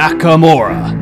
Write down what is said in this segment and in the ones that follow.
Nakamura.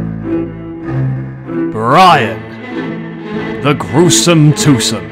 Bryan, the gruesome twosome,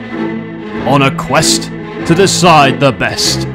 on a quest to decide the best.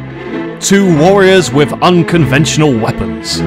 Two warriors with unconventional weapons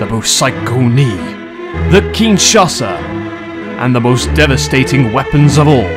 the Busaiku Knee, the Kinshasa, and the most devastating weapons of all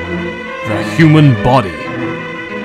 the human body.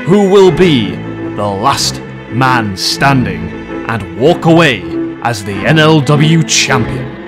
Who will be the last man standing and walk away as the NLW champion?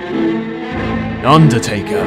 Undertaker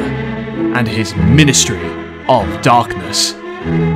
and his Ministry of Darkness.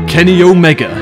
Kenny Omega.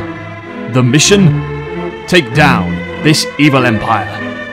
The mission? Take down this evil empire,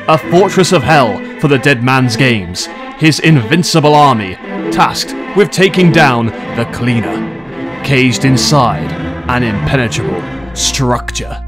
a fortress of hell for the Dead Man's Games, his invincible army, tasked with taking down the Cleaner, caged inside an impenetrable structure.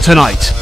Tonight,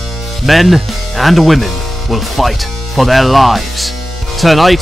men and women will fight for their lives. Tonight,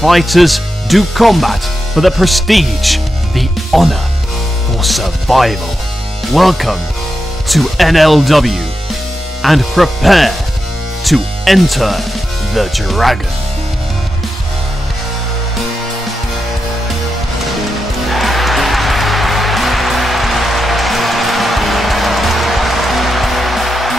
fighters do combat for the prestige, the honor, for survival. Welcome to NLW and prepare to enter the dragon.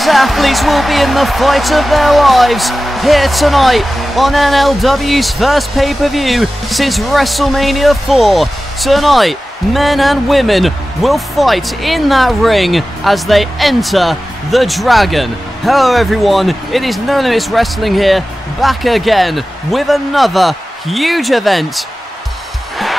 These athletes will be in the fight of their lives here tonight on NLW's first pay per view since WrestleMania 4. Tonight, men and women will fight in that ring as they enter the Dragon. Hello, everyone, it is No Limits Wrestling here, back again with another huge event.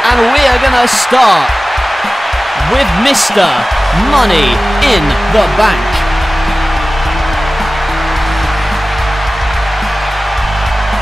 And we are going to start with Mr. Money in the Bank.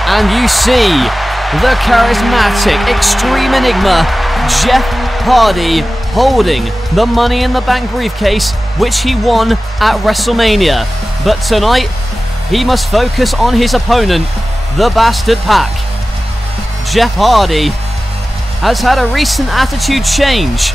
And you see the charismatic Extreme Enigma, Jeff Hardy, holding the Money in the Bank briefcase, which he won at WrestleMania. But tonight, he must focus on his opponent, the Bastard Pac. Jeff Hardy has had a recent attitude change.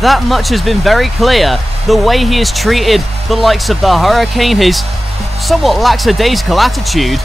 That much has been very clear. The way he has treated the likes of the Hurricane, his somewhat lackadaisical attitude,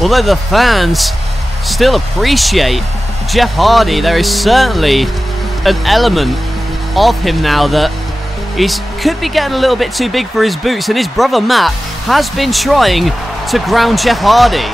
although the fans still appreciate Jeff Hardy, there is certainly an element of him now that he's could be getting a little bit too big for his boots, and his brother Matt has been trying to ground Jeff Hardy.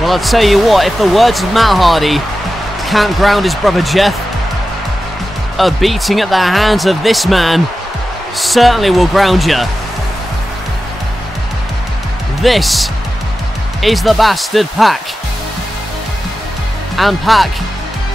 Well, I'll tell you what, if the words of Matt Hardy can't ground his brother Jeff, a beating at the hands of this man certainly will ground you. This is the Bastard Pac. And Pac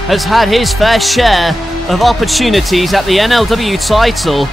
has had his fair share of opportunities at the NLW title,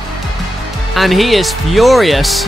and he is furious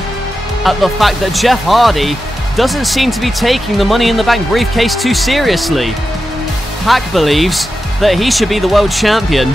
at the fact that Jeff Hardy doesn't seem to be taking the Money in the Bank briefcase too seriously. Pac believes that he should be the world champion,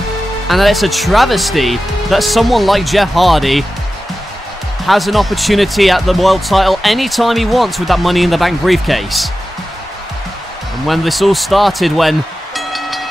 and that it's a travesty that someone like Jeff Hardy has an opportunity at the world title anytime he wants with that Money in the Bank briefcase. And when this all started, when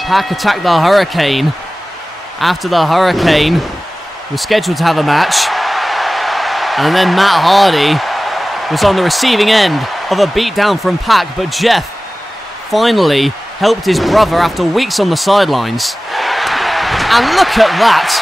Pac attacked the Hurricane, after the Hurricane was scheduled to have a match, and then Matt Hardy was on the receiving end of a beatdown from Pac, but Jeff finally helped his brother after weeks on the sidelines. And look at that!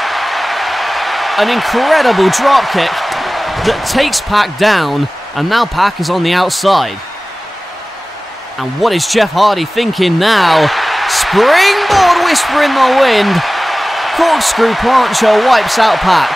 An incredible dropkick that takes Pac down, and now Pac is on the outside. And what is Jeff Hardy thinking now? Springboard whisper in the wind. Corkscrew plancher wipes out Pac.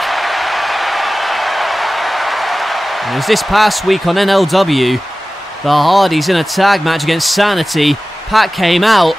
And this past week on NLW, the Hardys in a tag match against Sanity, Pac came out.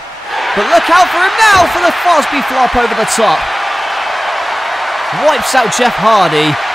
But look out for him now for the Fosbury flop over the top. Wipes out Jeff Hardy.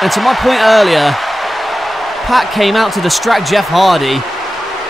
And to my point earlier, Pac came out to distract Jeff Hardy.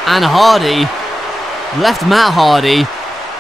And Hardy left Matt Hardy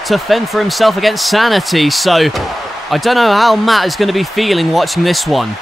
to fend for himself against Sanity. So I don't know how Matt is going to be feeling watching this one.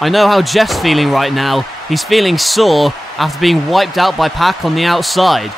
I know how Jeff's feeling right now. He's feeling sore after being wiped out by Pac on the outside.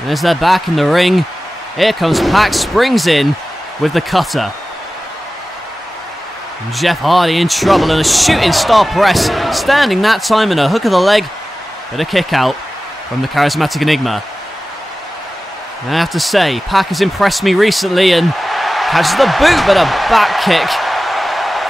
And as they're back in the ring, here comes Pac, springs in with the cutter. Jeff Hardy in trouble and a shooting star press, standing that time in a hook of the leg, but a kick out from the charismatic Enigma. I have to say, Pac has impressed me recently and catches the boot, but a back kick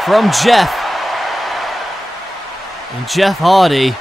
from Jeff. And Jeff Hardy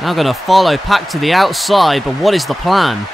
now going to follow Pac to the outside, but what is the plan?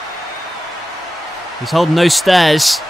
He's holding those stairs.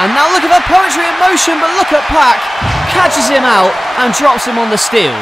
And now look at the poetry in motion, but look at Pac. Catches him out and drops him on the steel.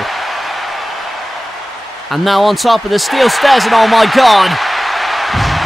And now on top of the steel stairs, and oh my god!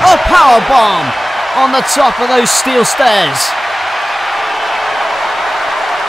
A power bomb on the top of those steel stairs.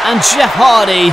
And Jeff Hardy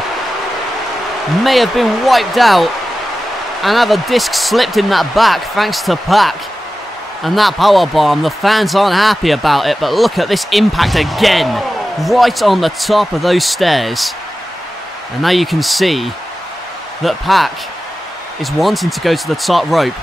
may have been wiped out and have a disc slipped in that back thanks to Pac. And that power bomb, the fans aren't happy about it, but look at this impact again, right on the top of those stairs. And now you can see that Pac is wanting to go to the top rope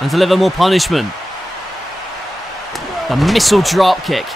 and deliver more punishment. The missile dropkick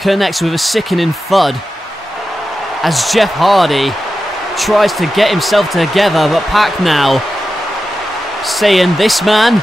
connects with a sickening thud as Jeff Hardy tries to get himself together, but Pac now saying this man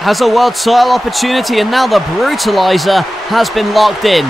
has a world title opportunity and now the brutalizer has been locked in.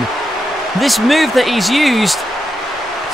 This move that he's used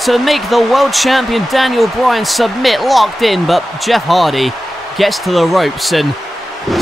to make the world champion Daniel Bryan submit locked in, but Jeff Hardy gets to the ropes and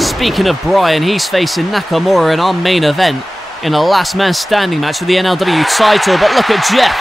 speaking of Bryan, he's facing Nakamura in our main event in a last man standing match for the NLW title, but look at Jeff.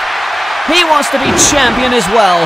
He wants to be champion as well.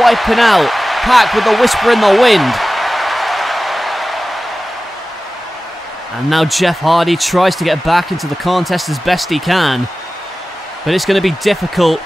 Wiping out Pac with the whisper in the wind. And now Jeff Hardy tries to get back into the contest as best he can. But it's going to be difficult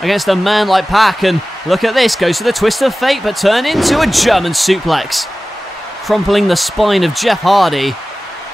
against a man like Pac. And look at this, goes to the twist of fate, but turned into a German suplex. Crumpling the spine of Jeff Hardy.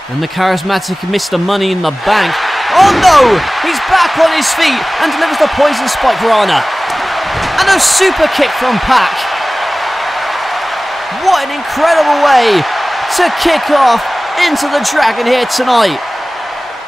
And the charismatic Mr. Money in the Bank. Oh no! He's back on his feet and delivers the poison spike Rana. And a super kick from Pac. What an incredible way to kick off into the Dragon here tonight.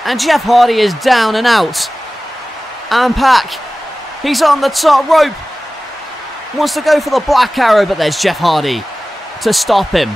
And Jeff Hardy is down and out. And Pac, he's on the top rope. Wants to go for the Black Arrow, but there's Jeff Hardy to stop him.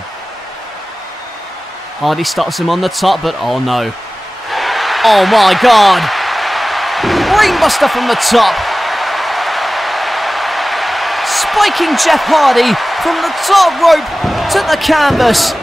Hardy stops him on the top, but oh no. Oh my god. Brainbuster from the top. Spiking Jeff Hardy from the top rope to the canvas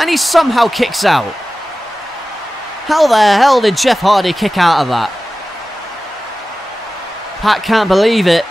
and he somehow kicks out. How the hell did Jeff Hardy kick out of that? Pac can't believe it.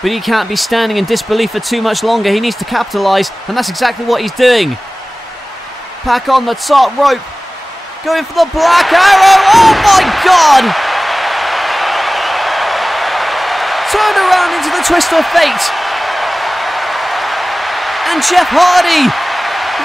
But he can't be standing in disbelief for too much longer. He needs to capitalise, and that's exactly what he's doing. Pac on the top rope. Going for the black arrow. Oh my god! Turned around into the twist of fate. And Jeff Hardy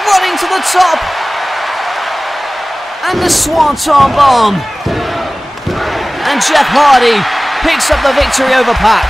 running to the top. And the Swanton Bomb. And Jeff Hardy picks up the victory over Pac.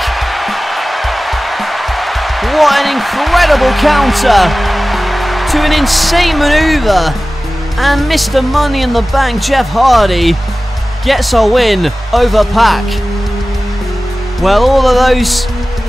What an incredible counter to an insane maneuver. And Mr. Money in the Bank, Jeff Hardy, gets a win over Pac. Well, all of those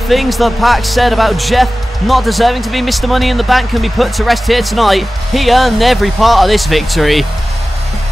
things that Pac said about Jeff not deserving to be Mr. Money in the Bank can be put to rest here tonight. He earned every part of this victory.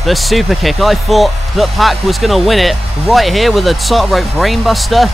The super kick, I thought that Pac was going to win it right here with a top rope brainbuster.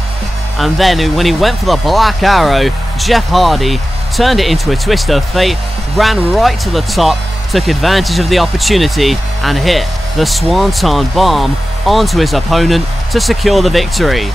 And then when he went for the black arrow, Jeff Hardy turned it into a twist of fate, ran right to the top, took advantage of the opportunity and hit the Swanton Bomb onto his opponent to secure the victory.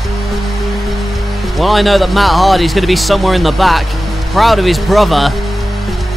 Well, I know that Matt Hardy is going to be somewhere in the back, proud of his brother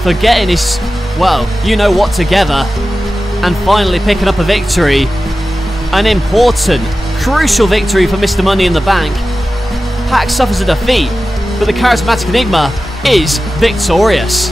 for getting his, well, you know what together, and finally picking up a victory. An important, crucial victory for Mr. Money in the Bank. Pac suffers a defeat, but the charismatic Enigma is victorious.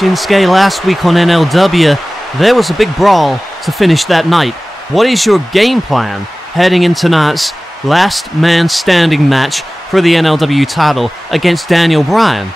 Shinsuke last week on NLW there was a big brawl to finish that night. What is your game plan heading into tonight's last man standing match for the NLW title against Daniel Bryan?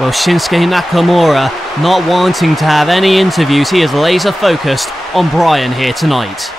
Well, Shinsuke Nakamura not wanting to have any interviews, he is laser focused on Bryan here tonight.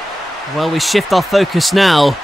Well, we shift our focus now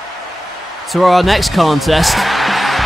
to our next contest.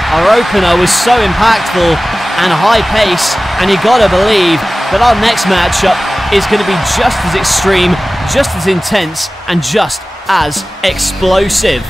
Our opener was so impactful and high pace, and you gotta believe that our next matchup is to be just as extreme, just as intense, and just as explosive.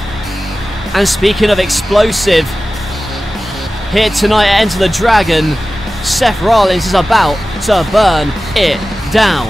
And speaking of explosive, here tonight at Enter the Dragon, Seth Rollins is about to burn it down.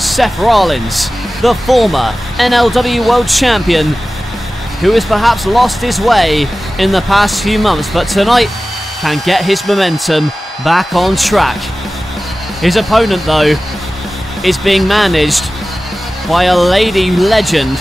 Seth Rollins, the former NLW World Champion, who has perhaps lost his way in the past few months, but tonight can get his momentum back on track. His opponent, though, is being managed by a lady legend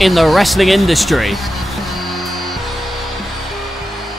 in the wrestling industry.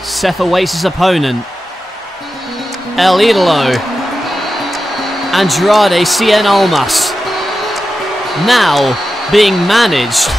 Seth awaits his opponent, El Idolo, Andrade Cien Almas, now being managed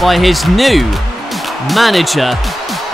by his new manager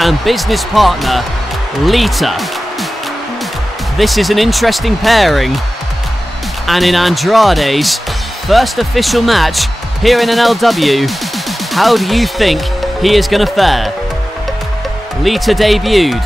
and business partner, Lita. This is an interesting pairing, and in Andrade's first official match here in NLW, how do you think he is going to fare? Lita debuted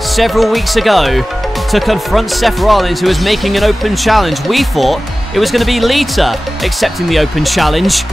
several weeks ago to confront Seth Rollins, who was making an open challenge. We thought it was going to be Lita accepting the open challenge,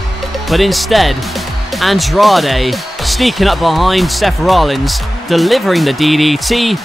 but instead, Andrade sneaking up behind Seth Rollins, delivering the DDT,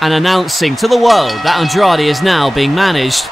and announcing to the world that Andrade is now being managed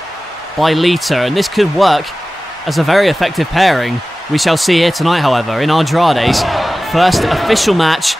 by Lita, and this could work as a very effective pairing. We shall see here tonight, however, in Andrade's first official match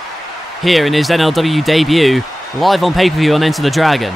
here in his NLW debut, live on pay per view on Enter the Dragon.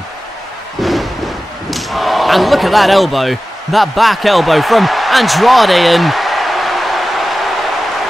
And look at that elbow, that back elbow from Andrade, and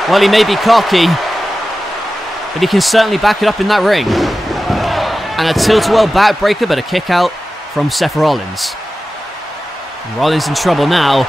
well, he may be cocky, but he can certainly back it up in that ring. And a tilt-a-whirl backbreaker, but a kick out from Seth Rollins. Rollins in trouble now.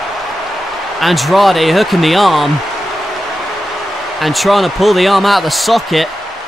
Andrade hooking the arm and trying to pull the arm out of the socket.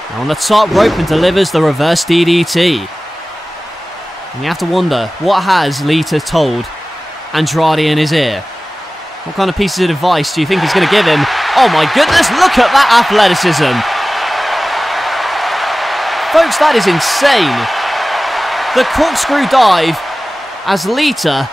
Now on the top rope and delivers the reverse DDT. And you have to wonder, what has Lita told Andrade in his ear? What kind of pieces of advice do you think he's going to give him? Oh my goodness, look at that athleticism! Folks, that is insane! The corkscrew dive as Lita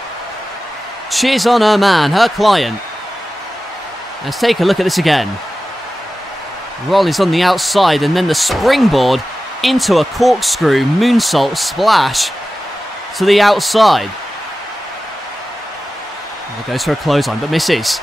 cheers on her man, her client. Let's take a look at this again. Rollins on the outside and then the springboard into a corkscrew moonsault splash to the outside. And goes for a clothesline but misses.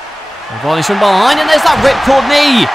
Rollins from behind and there's that ripcord knee.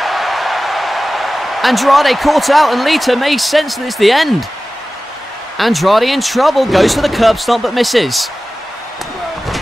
Andrade caught out and Lita makes sense that it's the end. Andrade in trouble, goes for the curb stomp but misses.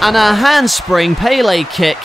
And a handspring Pele kick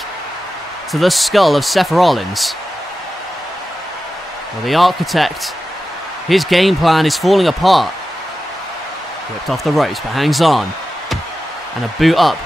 to the skull of Seth Rollins. Well, the architect, his game plan is falling apart. Whipped off the ropes, but hangs on. And a boot up.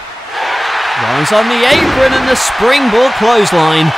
Rollins on the apron and the springboard clothesline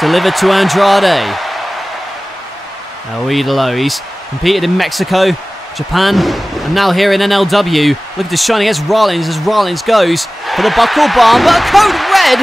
delivered to Andrade. El Idolo, he's competed in Mexico, Japan, and now here in NLW. Look at the shining as Rollins as Rollins goes for the buckle bomb, but code red.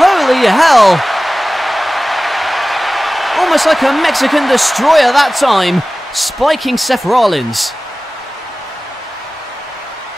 Holy hell! Almost like a Mexican destroyer that time, spiking Seth Rollins.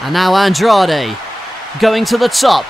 And now Andrade going to the top,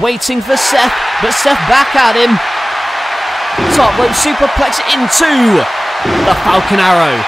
waiting for Seth, but Seth back at him. Top rope superplex into the Falcon Arrow.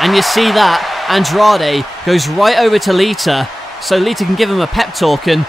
And you see that Andrade goes right over to Lita, so Lita can give him a pep talk and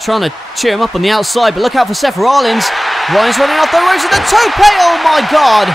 trying to cheer him up on the outside. But look out for Seth Rollins. Rollins running off the ropes with the tope. Oh my god!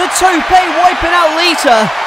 The tope wiping out Lita.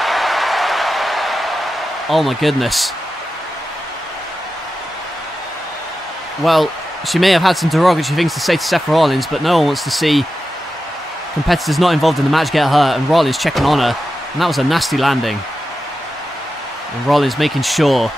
Oh my goodness. Well, she may have had some derogatory things to say to Seth Rollins, but no one wants to see competitors not involved in the match get hurt, and Rollins checking on her, and that was a nasty landing. And Rollins making sure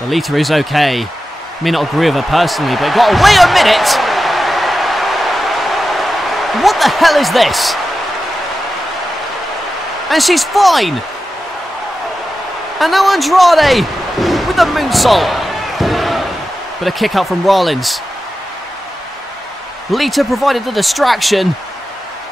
the Lita is okay. May not agree with her personally, but got away a minute! What the hell is this? And she's fine. And now Andrade with the moonsault. But a kick out from Rollins. Lita provided the distraction.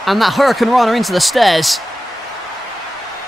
And that Hurricane Rana into the stairs.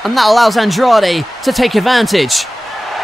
And that allows Andrade to take advantage.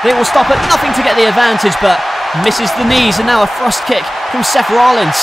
They will stop at nothing to get the advantage, but misses the knees. And now a thrust kick from Seth Rollins.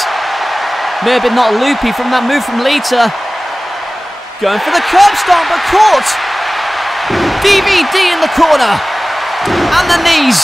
May have been not loopy from that move from Lita. Going for the curb stomp, but caught. DVD in the corner. And the knees.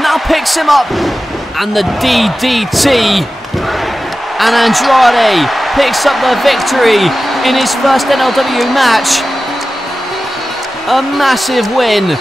Now picks him up. And the DDT. And Andrade picks up the victory in his first NLW match. A massive win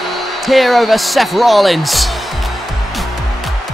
here over Seth Rollins.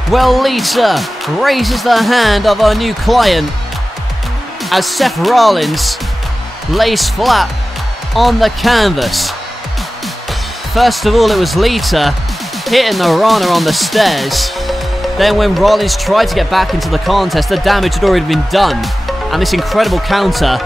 Well, Lita raises the hand of her new client as Seth Rollins lays flat on the canvas. First of all, it was Lita hitting the Rana on the stairs. Then, when Rollins tried to get back into the contest, the damage had already been done. And this incredible counter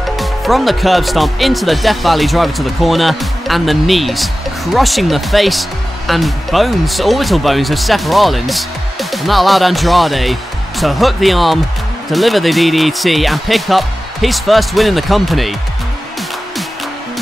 from the curb stomp into the Death Valley driver to the corner and the knees, crushing the face and bones, orbital bones of Seth Rollins. And that allowed Andrade to hook the arm, deliver the DDT, and pick up his first win in the company.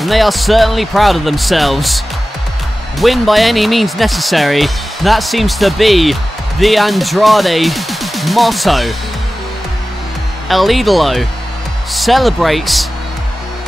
And they are certainly proud of themselves. Win by any means necessary. That seems to be the Andrade motto. El Idolo celebrates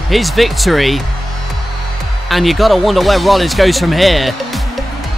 his victory. And you gotta wonder where Rollins goes from here.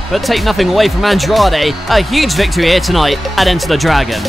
But take nothing away from Andrade. A huge victory here tonight at Enter the Dragon.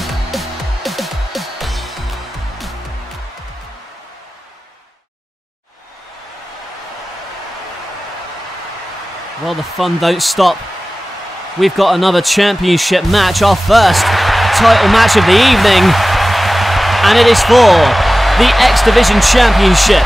Well, the fun don't stop. We've got another championship match, our first title match of the evening. And it is for the X Division Championship.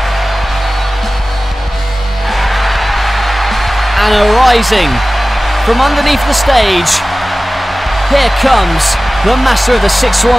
And arising from underneath the stage, here comes the master of the 619,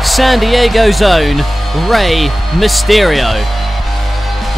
San Diego's own Rey Mysterio.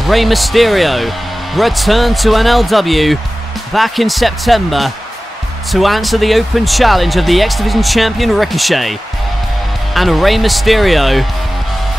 Rey Mysterio returned to NLW back in September to answer the open challenge of the X Division champion Ricochet. And Rey Mysterio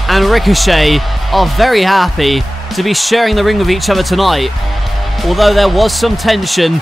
and Ricochet are very happy to be sharing the ring with each other tonight. Although there was some tension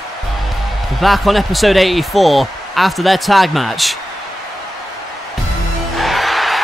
back on episode 84 after their tag match.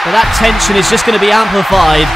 But that tension is just going to be amplified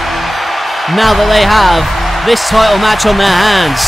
now that they have this title match on their hands.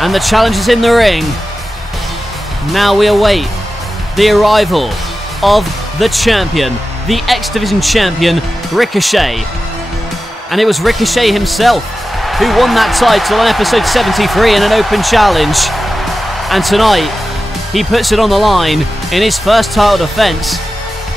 And the challenge is in the ring. Now we await the arrival of the champion, the X Division champion, Ricochet. And it was Ricochet himself who won that title on episode 73 in an open challenge. And tonight, he puts it on the line in his first title defense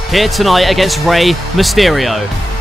here tonight against Rey Mysterio.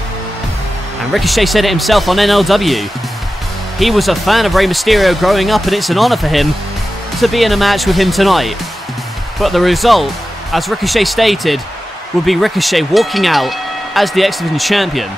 And Ricochet said it himself on NLW. He was a fan of Rey Mysterio growing up, and it's an honour for him to be in a match with him tonight. But the result, as Ricochet stated, would be Ricochet walking out as the X Division champion.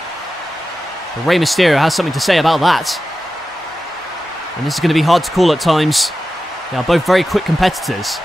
But Rey Mysterio has something to say about that. And this is going to be hard to call at times. They are both very quick competitors.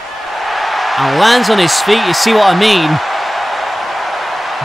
And lands on his feet, you see what I mean.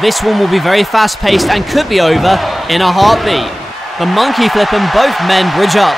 This one will be very fast paced and could be over in a heartbeat. The monkey flip and both men bridge up.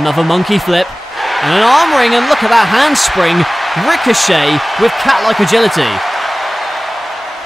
Another monkey flip. And an arm ring and look at that handspring. Ricochet with cat-like agility.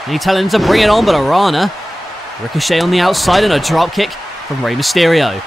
And he telling him to bring it on, but Arana. Ricochet on the outside and a drop kick from Rey Mysterio.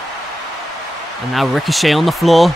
And now Ricochet on the floor.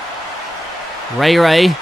Rey Rey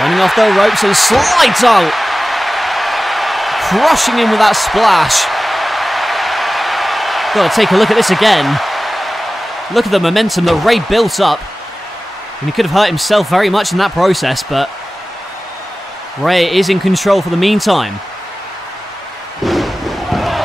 running off the ropes and slides out. Crushing him with that splash. Gotta take a look at this again. Look at the momentum that Rey built up. And he could have hurt himself very much in that process, but Rey is in control for the meantime.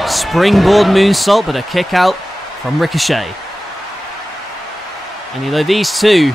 Springboard moonsault, but a kick out from Ricochet. And you know, these two,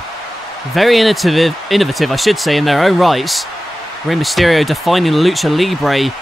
very innovative, innovative, I should say, in their own rights. Rey Mysterio defining Lucha Libre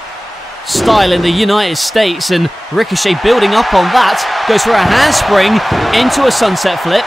style in the United States, and Ricochet building up on that goes for a handspring into a sunset flip,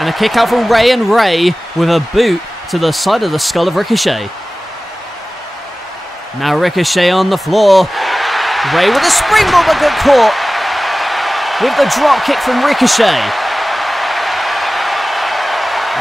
and a kick out from Rey, and Rey with a boot to the side of the skull of Ricochet. Now Ricochet on the floor. Rey with a springboard but got caught with the drop kick from Ricochet.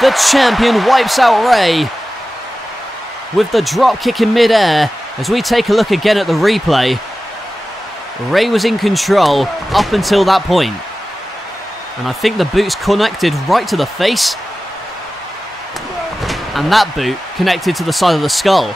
The champion wipes out Rey with the drop kick in midair. As we take a look again at the replay, Rey was in control up until that point. And I think the boot's connected right to the face. And that boot connected to the side of the skull.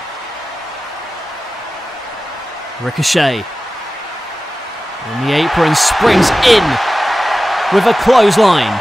Ricochet. On the apron, springs in with a clothesline.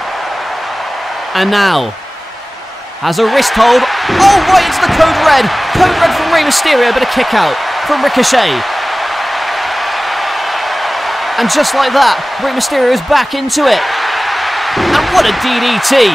And now has a wrist hold. Oh, right into the code red. Code red from Rey Mysterio, but a kick out from Ricochet. And just like that, Rey Mysterio is back into it. And what a DDT!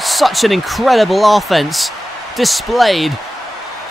Such an incredible offense displayed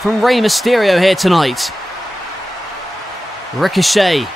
from Rey Mysterio here tonight. Ricochet.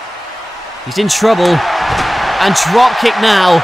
He's in trouble. And drop kick now.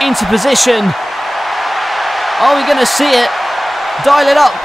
Into position. Are we going to see it? Dial it up.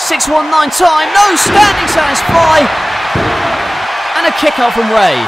619 time. No, standing Spanish fly. And a kick out from Rey.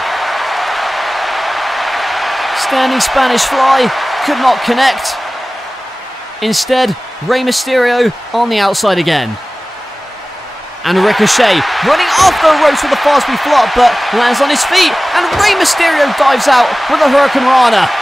Standing Spanish fly. Could not connect. Instead, Rey Mysterio on the outside again. And Ricochet running off the ropes with a speed flop, but lands on his feet. And Rey Mysterio dives out with a Hurricane Rana.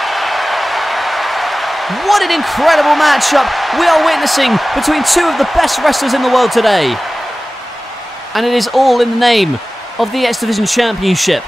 What an incredible matchup we are witnessing between two of the best wrestlers in the world today. And it is all in the name of the X Division Championship.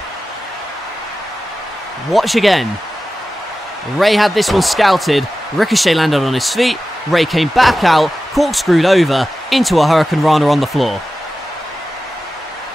Watch again. Rey had this one scouted. Ricochet landed on his feet. Rey came back out, corkscrewed over into a Hurricane Rana on the floor.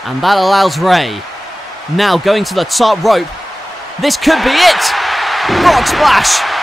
And that allows Rey. Now going to the top rope. This could be it! Frog splash!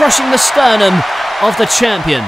Crushing the sternum of the champion.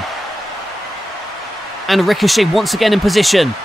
And Ricochet once again in position.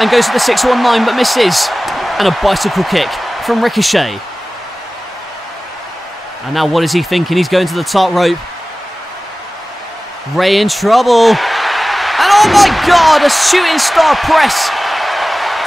And goes to the 619 but misses. And a bicycle kick from Ricochet. And now what is he thinking? He's going to the top rope. Rey in trouble. And oh my god, a shooting star press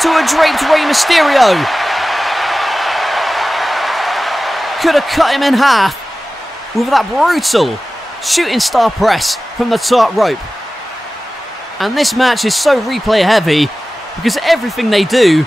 to a draped Rey Mysterio. Could have cut him in half with that brutal shooting star press from the top rope. And this match is so replay heavy because everything they do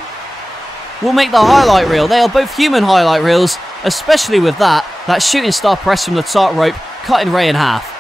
will make the highlight reel. They are both human highlight reels, especially with that, that shooting star press from the top rope, cutting Rey in half.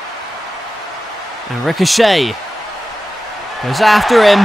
And Ricochet Goes after him.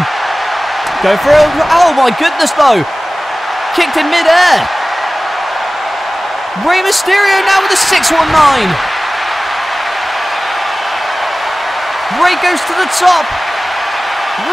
Go for it. Oh my goodness, though. Kicked in midair. Rey Mysterio now with a 619. Rey goes to the top.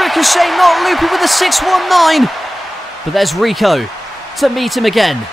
Ricochet not loopy with a 619. But there's Rico to meet him again.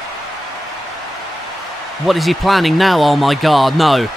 What is he planning now? Oh my god, no.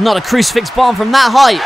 Not a crucifix bomb from that height.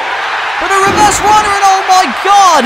But a reverse rana and oh my god!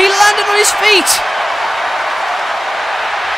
He landed on his feet!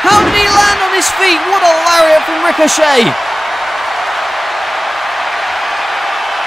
How did he land on his feet? What a lariat from Ricochet!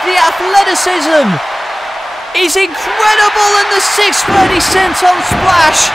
The athleticism is incredible in the 630 senton splash!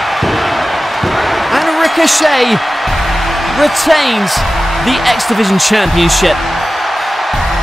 And Ricochet retains the X Division Championship.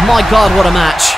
My god, what a match!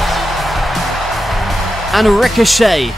And Ricochet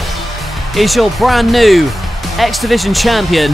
is your brand new X Division champion.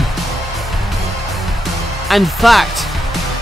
In fact,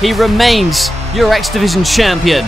he remains your X Division champion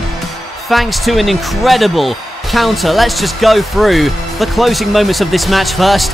thanks to an incredible counter. Let's just go through the closing moments of this match first.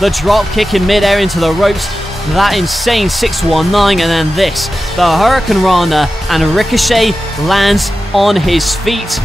The drop kick in midair into the ropes, that insane 619, and then this. The Hurricane Rana, and Ricochet lands on his feet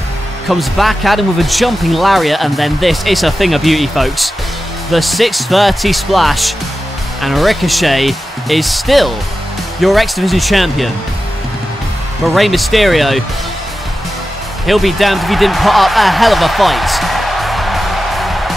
comes back at him with a jumping lariat, and then this is a thing of beauty, folks. The 630 splash, and Ricochet is still your X Division champion. Rey Mysterio, he'll be damned if he didn't put up a hell of a fight.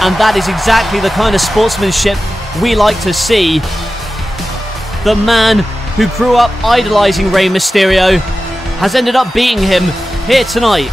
And that is exactly the kind of sportsmanship we like to see. The man who grew up idolizing Rey Mysterio has ended up beating him here tonight.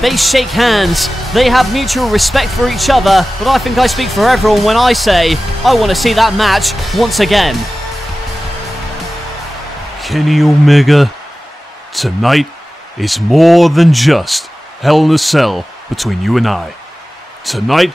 They shake hands, they have mutual respect for each other, but I think I speak for everyone when I say I want to see that match once again. Kenny Omega, tonight is more than just Hell in a Cell between you and I. Tonight,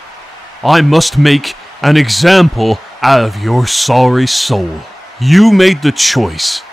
I must make an example out of your sorry soul. You made the choice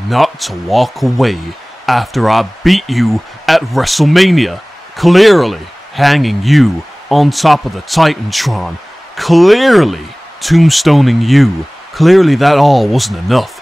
not to walk away after I beat you at WrestleMania, clearly hanging you on top of the Titantron, clearly tombstoning you. Clearly, that all wasn't enough.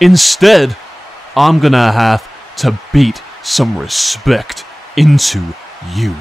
Instead, I'm gonna have to beat some respect into you.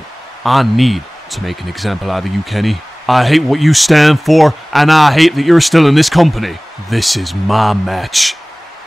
I need to make an example out of you, Kenny. I hate what you stand for, and I hate that you're still in this company. This is my match.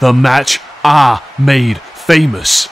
The match I made famous.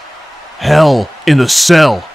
Hell in a cell.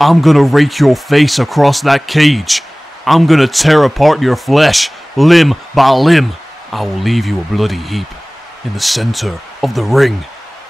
I'm gonna rake your face across that cage. I'm gonna tear apart your flesh, limb by limb. I will leave you a bloody heap in the center of the ring.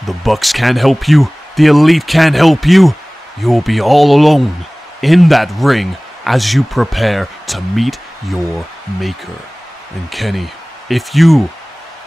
The Bucks can't help you. The Elite can't help you. You'll be all alone in that ring as you prepare to meet your maker. And Kenny, if you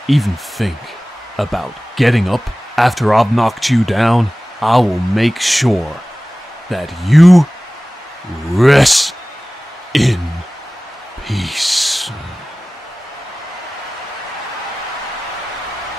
even think about getting up after I've knocked you down, I will make sure that you rest in peace.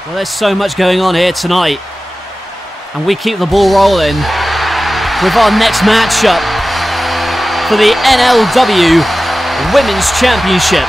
Well, there's so much going on here tonight. And we keep the ball rolling with our next matchup for the NLW Women's Championship.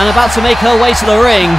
And about to make her way to the ring,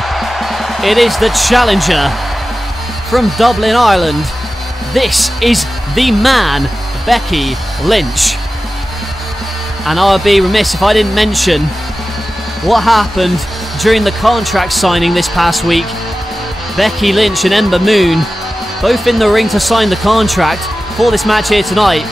it is the challenger from Dublin, Ireland. This is the man, Becky Lynch. And I would be remiss if I didn't mention what happened during the contract signing this past week. Becky Lynch and Ember Moon both in the ring to sign the contract for this match here tonight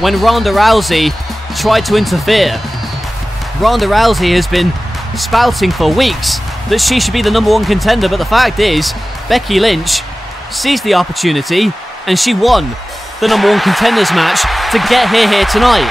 when Ronda Rousey tried to interfere. Ronda Rousey has been spouting for weeks that she should be the number one contender, but the fact is, Becky Lynch seized the opportunity and she won the number one contenders match to get here here tonight.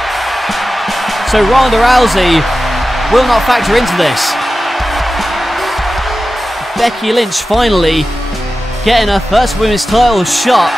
So Ronda Rousey will not factor into this. Becky Lynch finally getting her first women's title shot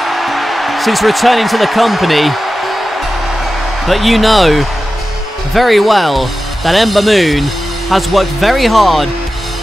since returning to the company. But you know very well that Ember Moon has worked very hard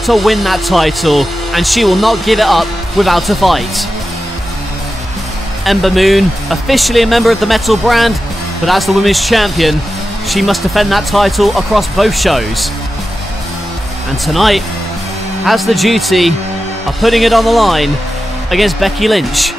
to win that title and she will not give it up without a fight. Ember Moon, officially a member of the Metal brand, but as the women's champion, she must defend that title across both shows. And tonight has the duty of putting it on the line against Becky Lynch.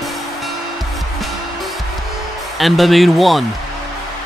Ember Moon won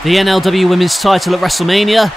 the NLW Women's title at WrestleMania,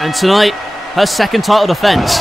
and tonight her second title defense.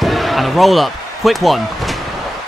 And a roll up, quick one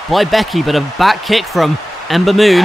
by Becky, but a back kick from Ember Moon.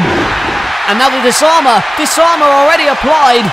And now the disarmer, disarmer already applied.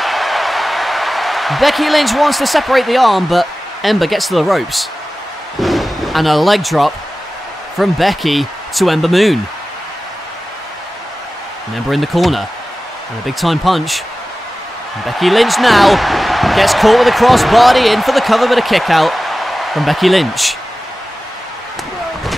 Becky Lynch wants to separate the arm, but Ember gets to the ropes. And a leg drop from Becky to Ember Moon. And Ember in the corner. And a big time punch. And Becky Lynch now gets caught with a crossbody in for the cover, but a kick out from Becky Lynch.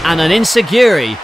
And an Enzuigiri.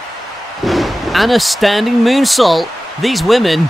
And a standing moonsault. These women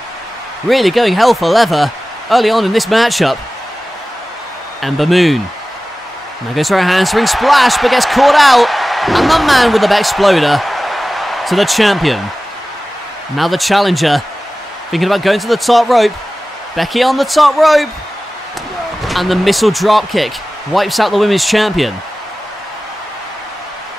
really going hell for leather early on in this matchup. Ember Moon. Now goes for a handspring splash, but gets caught out. And the man with the exploder to the champion. Now the challenger thinking about going to the top rope. Becky on the top rope. And the missile drop kick wipes out the women's champion.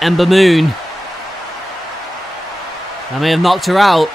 Ember Moon. That may have knocked her out.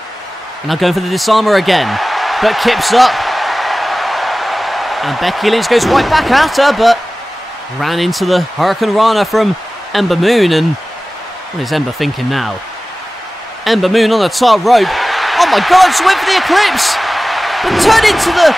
And now going for the disarmer again. But Kip's up. And Becky Lynch goes right back at her, but ran into the Hurricane Rana from Ember Moon. And what is Ember thinking now? Ember Moon on the top rope. Oh my god, she went for the Eclipse! But turned into the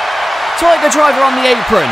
Tiger Driver on the apron.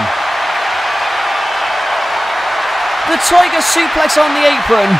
The Tiger suplex on the apron.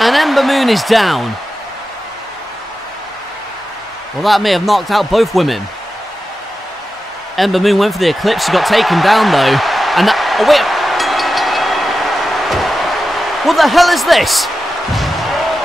And Ember Moon is down. Well, that may have knocked out both women. Ember Moon went for the Eclipse. She got taken down, though. And that... Oh, wait. What the hell is this?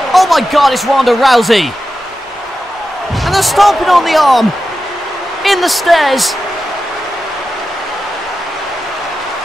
Oh, my God, it's Ronda Rousey. And they're stomping on the arm. In the stairs.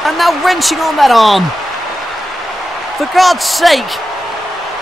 And now wrenching on that arm. For God's sake.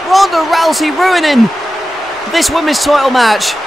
Ronda Rousey ruining this women's title match.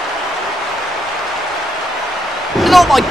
And oh my...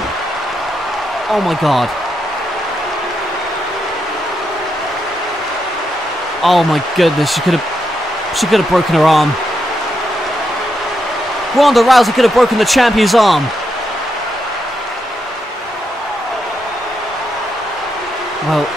Oh my God. Oh my goodness, she could have... She could have broken her arm. Ronda Rousey could have broken the champion's arm. Well,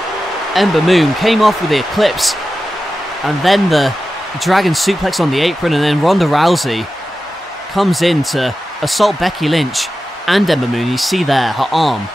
Ember Moon came off with the Eclipse, and then the Dragon suplex on the apron, and then Ronda Rousey comes in to assault Becky Lynch and Ember Moon. You see there her arm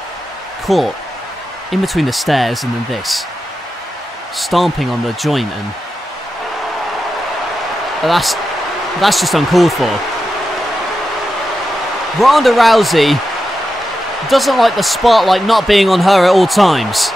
caught in between the stairs, and then this stomping on the joint, and that's that's just uncalled for. Ronda Rousey doesn't like the spotlight not being on her at all times.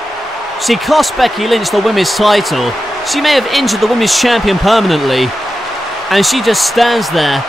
She cost Becky Lynch the women's title. She may have injured the women's champion permanently. And she just stands there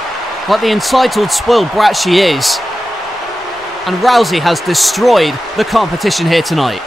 like the entitled spoiled brat she is. And Rousey has destroyed the competition here tonight.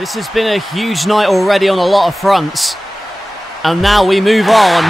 This has been a huge night already on a lot of fronts. And now we move on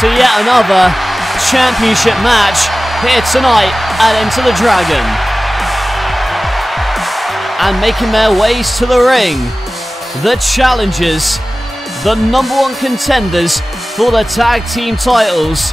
to yet another championship match here tonight at Enter the Dragon. And making their ways to the ring, the challengers, the number one contenders for the tag team titles,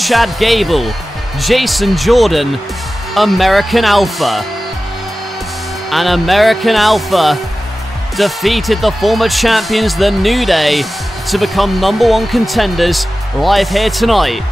Chad Gable, Jason Jordan, American Alpha. And American Alpha defeated the former champions, the New Day, to become number one contenders live here tonight.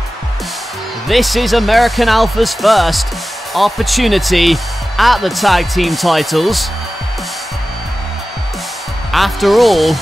This is American Alpha's first opportunity at the tag team titles. After all,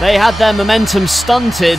they had their momentum stunted,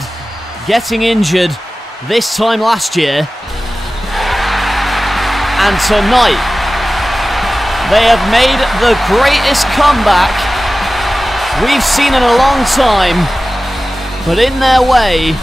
getting injured this time last year. And tonight, they have made the greatest comeback we've seen in a long time. But in their way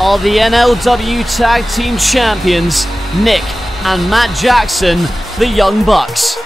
are the NLW Tag Team Champions, Nick and Matt Jackson, the Young Bucks.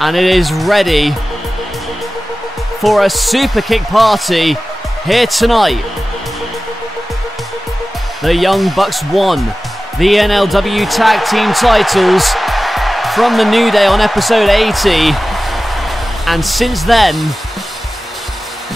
And it is ready for a super kick party here tonight. The Young Bucks won the NLW Tag Team titles from the New Day on episode 80. And since then,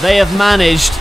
they have managed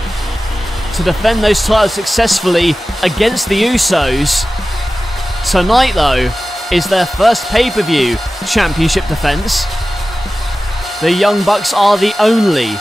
to defend those titles successfully against the Usos. Tonight, though, is their first pay per view championship defense. The Young Bucks are the only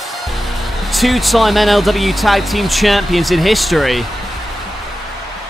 two time NLW Tag Team Champions in history.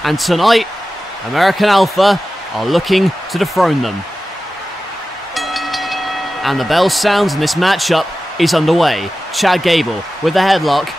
And tonight, American Alpha are looking to dethrone them. And the bell sounds and this matchup is underway. Chad Gable with the headlock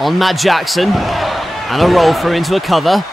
on Matt Jackson and a roll through into a cover.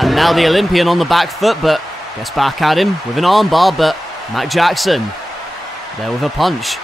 And now the Olympian on the back foot, but gets back at him with an armbar. But Matt Jackson there with a punch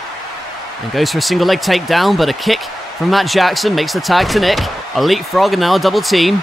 and goes for a single leg takedown, but a kick from Matt Jackson makes the tag to Nick. A leapfrog and now a double team.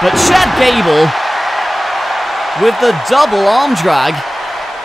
But Chad Gable with the double arm drag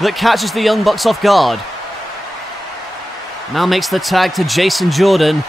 that catches the Young Bucks off guard. Now makes the tag to Jason Jordan,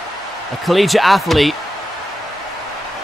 a collegiate athlete.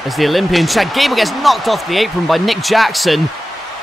As the Olympian Chad Gable gets knocked off the apron by Nick Jackson.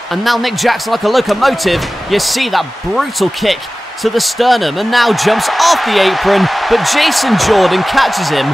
And now Nick Jackson, like a locomotive, you see that brutal kick to the sternum and now jumps off the apron. But Jason Jordan catches him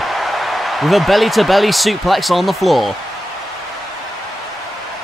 with a belly to belly suplex on the floor.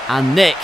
And Nick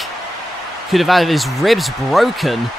could have had his ribs broken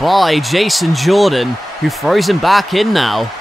by Jason Jordan, who throws him back in now.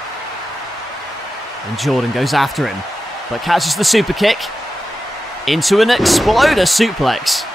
And Jordan goes after him, but catches the super kick. into an exploder suplex.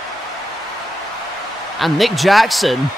And Nick Jackson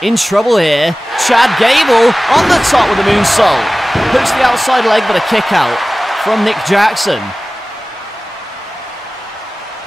in trouble here. Chad Gable on the top with a moonsault. Hooks the outside leg, but a kick out from Nick Jackson.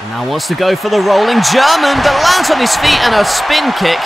And now wants to go for the rolling German, but lands on his feet and a spin kick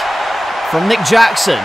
from Nick Jackson.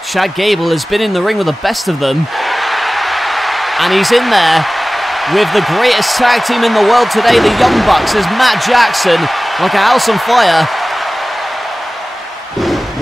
Chad Gable has been in the ring with the best of them. And he's in there with the greatest tag team in the world today, the Young Bucks, as Matt Jackson, like a house on fire,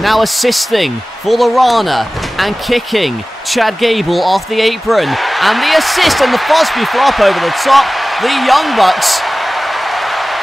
now assisting for the Rana and kicking Chad Gable off the apron. And the assist and the Fosbury flop over the top. The Young Bucks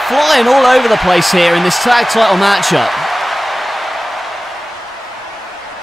flying all over the place here in this tag title matchup.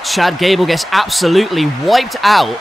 Chad Gable gets absolutely wiped out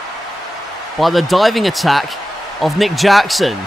by the diving attack of Nick Jackson.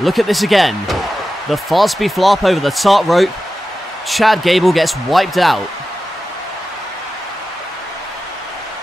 Look at this again. The Fosbury flop over the top rope. Chad Gable gets wiped out.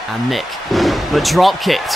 And Nick, but drop kicked.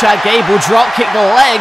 Chad Gable drop kicked the leg,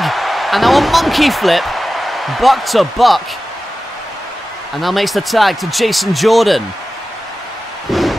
and now a monkey flip, buck to buck. And now makes the tag to Jason Jordan.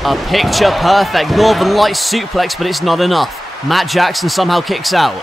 A picture perfect Northern Lights suplex, but it's not enough. Matt Jackson somehow kicks out.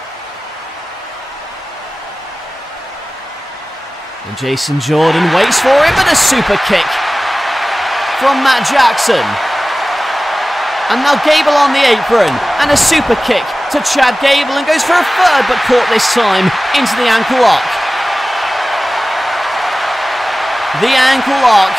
And Jason Jordan waits for him, but a super kick from Matt Jackson. And now Gable on the apron, and a super kick to Chad Gable, and goes for a third, but caught this time into the ankle lock. The ankle lock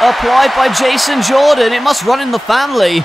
applied by Jason Jordan. It must run in the family.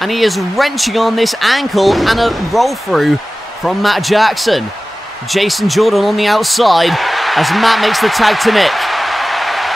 And he is wrenching on this ankle and a roll through from Matt Jackson. Jason Jordan on the outside as Matt makes the tag to Nick.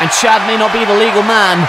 And Chad may not be the legal man,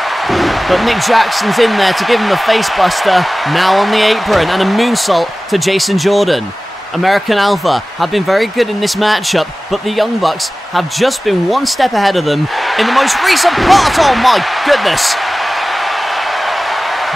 but Nick Jackson's in there to give him the facebuster, now on the apron, and a moonsault to Jason Jordan. American Alpha have been very good in this matchup, but the Young Bucks have just been one step ahead of them in the most recent part. Oh my goodness!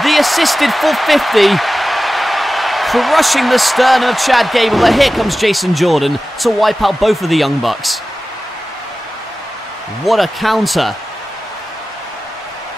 The assisted 450 crushing the sternum of Chad Gable, but here comes Jason Jordan to wipe out both of the Young Bucks. What a counter.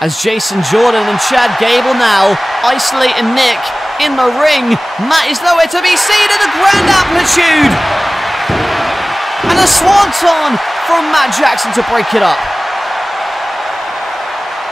As Jason Jordan and Chad Gable now isolating Nick in the ring. Matt is nowhere to be seen in a grand amplitude. And a swanton from Matt Jackson to break it up.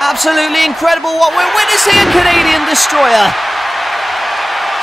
Absolutely incredible what we're witnessing a Canadian Destroyer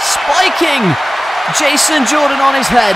spiking Jason Jordan on his head.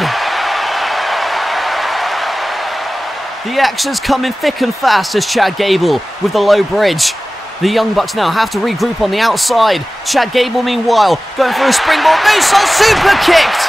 The action's coming thick and fast as Chad Gable with the low bridge. The Young Bucks now have to regroup on the outside. Chad Gable, meanwhile, going for a springboard moonsault, super kicked.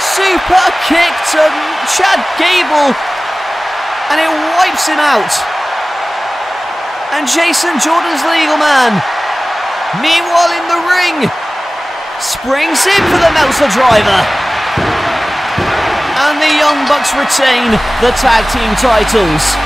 Super kick to um, Chad Gable, and it wipes him out. And Jason Jordan's legal man Meanwhile, in the ring, springs in for the Meltzer driver. And the Young Bucks retain the tag team titles.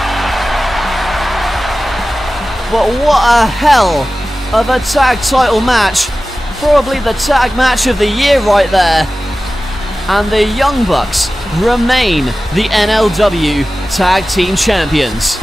But what a hell of a tag title match. Probably the tag match of the year right there. And the Young Bucks remain the NLW Tag Team Champions.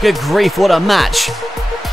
Good grief, what a match.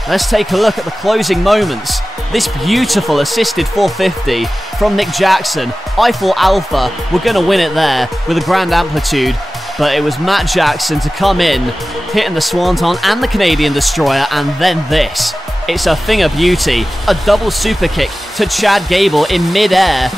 Let's take a look at the closing moments. This beautiful assisted 450 from Nick Jackson. I thought Alpha were going to win it there with a grand amplitude, but it was Matt Jackson to come in, hitting the Swanton and the Canadian Destroyer, and then this. It's a thing of beauty. A double super kick to Chad Gable in midair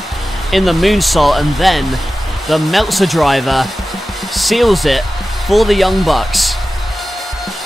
in the moonsault, and then the Meltzer driver seals it for the Young Bucks.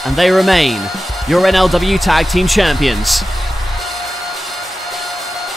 And they remain your NLW Tag Team Champions.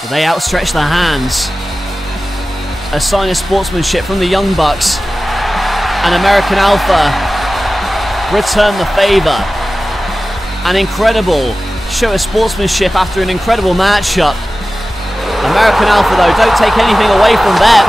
They outstretch their hands. A sign of sportsmanship from the Young Bucks. And American Alpha return the favour. An incredible show of sportsmanship after an incredible matchup. American Alpha, though, don't take anything away from them.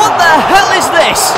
What the hell is this?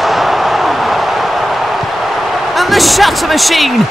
And the Shatter Machine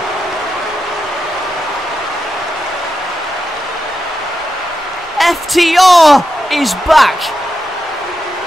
FTR is back.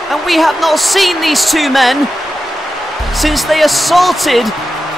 And we have not seen these two men since they assaulted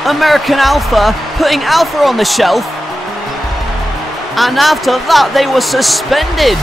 American Alpha, putting Alpha on the shelf. And after that, they were suspended.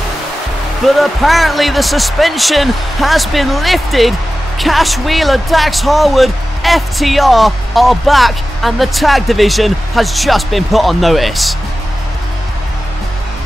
But apparently, the suspension has been lifted. Cash Wheeler, Dax Harwood, FTR are back, and the tag division has just been put on notice.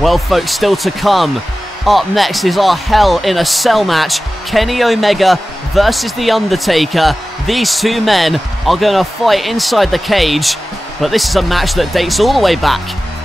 Well, folks, still to come. Up next is our Hell in a Cell match Kenny Omega versus The Undertaker. These two men are going to fight inside the cage, but this is a match that dates all the way back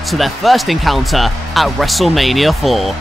to their first encounter at WrestleMania 4.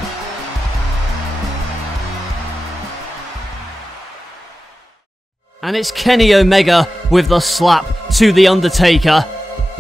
And it's Kenny Omega with the slap to The Undertaker.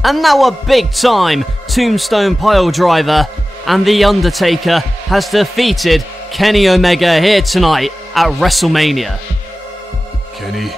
And now a big time Tombstone Pile Driver. And The Undertaker has defeated Kenny Omega here tonight at WrestleMania. Kenny,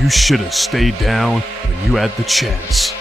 you should have stayed down when you had the chance.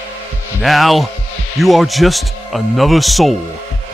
Now, you are just another soul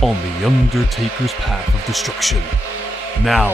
on the Undertaker's path of destruction. Now,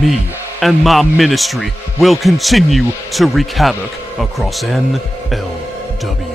me and my ministry will continue to wreak havoc across NLW.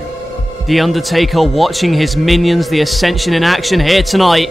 The Undertaker watching his minions, the Ascension in action here tonight.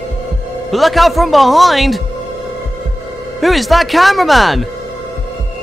But look out from behind! Who is that cameraman?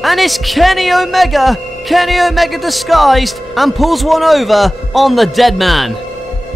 And it's Kenny Omega! Kenny Omega disguised and pulls one over on the dead man.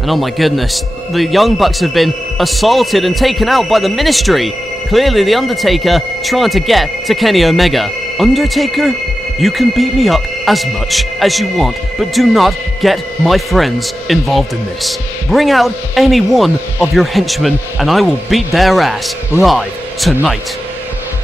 And oh my goodness, the Young Bucks have been assaulted and taken out by the Ministry. Clearly, The Undertaker trying to get to Kenny Omega. Undertaker, you can beat me up as much as you want, but do not get my friends involved in this. Bring out any one of your henchmen, and I will beat their ass live tonight.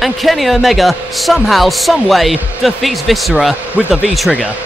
And Kenny Omega somehow, someway defeats Viscera with the V trigger.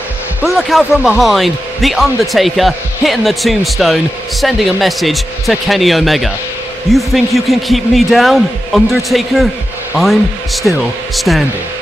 But look out from behind, The Undertaker hitting the tombstone, sending a message to Kenny Omega. You think you can keep me down, Undertaker? I'm still standing.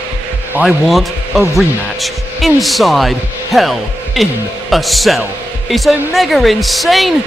I want a rematch inside Hell in a Cell. Is Omega insane?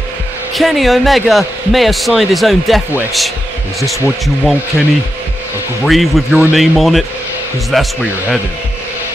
Kenny Omega may have signed his own death wish. Is this what you want, Kenny? A grave with your name on it? Because that's where you're headed.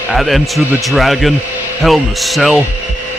At Enter the Dragon, Hell in a Cell,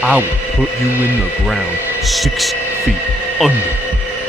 I will put you in the ground six feet under.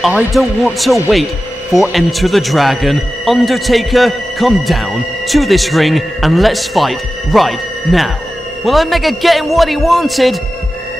I don't want to wait for Enter the Dragon. Undertaker, come down to this ring and let's fight right now. Well, Omega getting what he wanted,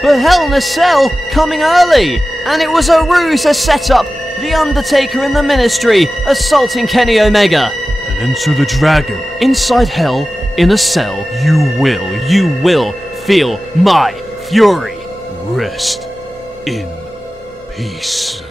but Hell in a Cell coming early, and it was a ruse, a setup. The Undertaker and the Ministry assaulting Kenny Omega. And Enter the Dragon inside Hell in a Cell. You will, you will feel my fury. Rest in peace.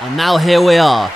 And now here we are.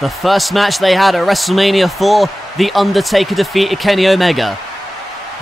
The first match they had at WrestleMania 4, The Undertaker defeated Kenny Omega.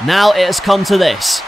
Now it has come to this.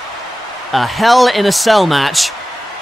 A Hell in a Cell match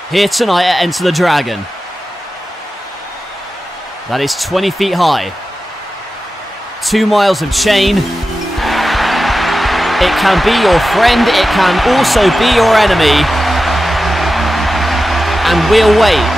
here tonight at Enter the Dragon. That is 20 feet high. Two miles of chain. It can be your friend, it can also be your enemy. And we'll wait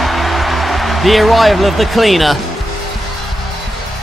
the arrival of the cleaner,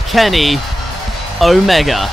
Kenny Omega.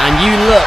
And you look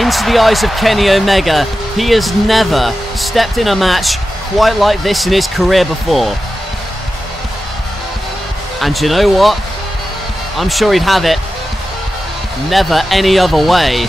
into the eyes of Kenny Omega, he has never stepped in a match quite like this in his career before. And you know what? I'm sure he'd have it. Never any other way.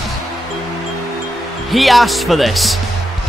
He asked for this.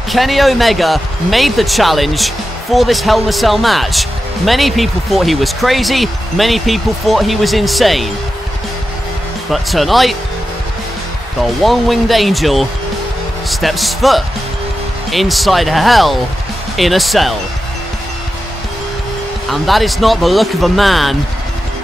Kenny Omega made the challenge for this Hell in a Cell match. Many people thought he was crazy, many people thought he was insane. But tonight, the one winged angel steps foot inside hell in a cell. And that is not the look of a man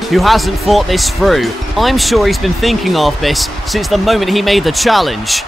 who hasn't thought this through. I'm sure he's been thinking of this since the moment he made the challenge.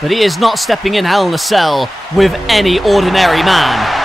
But he is not stepping in Hell in a Cell with any ordinary man.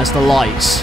As the lights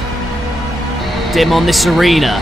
dim on this arena.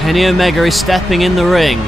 Kenny Omega is stepping in the ring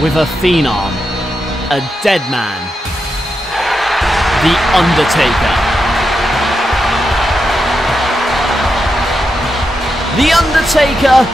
with a phenom, a dead man, The Undertaker. The Undertaker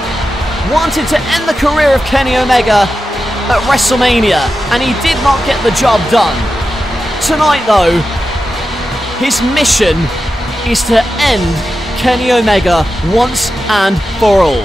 wanted to end the career of Kenny Omega at WrestleMania, and he did not get the job done. Tonight, though, his mission is to end Kenny Omega once and for all.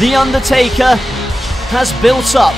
The Undertaker has built up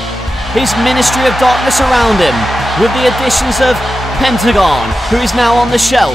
his Ministry of Darkness around him with the additions of Pentagon, who is now on the shelf,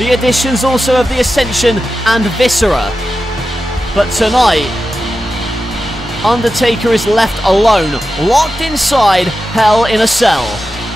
the additions also of the Ascension and Viscera. But tonight, Undertaker is left alone, locked inside Hell in a Cell.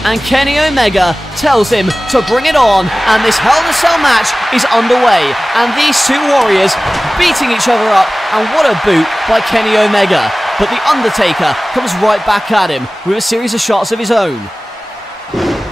And Kenny Omega tells him to bring it on, and this Hell in a Cell match is underway. And these two warriors beating each other up, and what a boot by Kenny Omega. But The Undertaker comes right back at him with a series of shots of his own.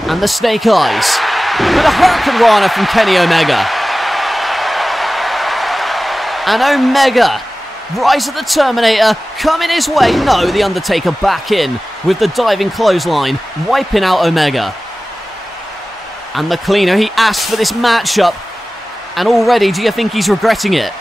And the Snake Eyes. With a Hurricane Rana from Kenny Omega. And Omega Rise of the Terminator coming his way. No, The Undertaker back in with the diving clothesline, wiping out Omega. And the cleaner, he asked for this matchup. And already, do you think he's regretting it?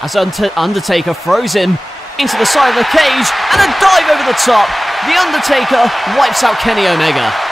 As Undertaker throws him into the side of the cage and a dive over the top. The Undertaker wipes out Kenny Omega.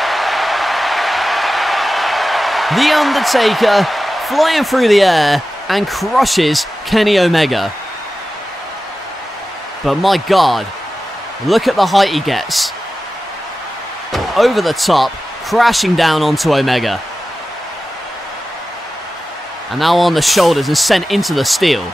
The Undertaker flying through the air and crushes Kenny Omega. But my god, look at the height he gets. Over the top, crashing down onto Omega. And now on the shoulders and sent into the steel.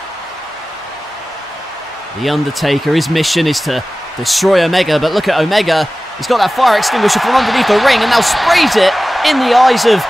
The Undertaker, his mission is to destroy Omega, but look at Omega. He's got that fire extinguisher from underneath the ring and now sprays it in the eyes of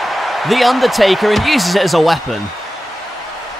The Undertaker and uses it as a weapon.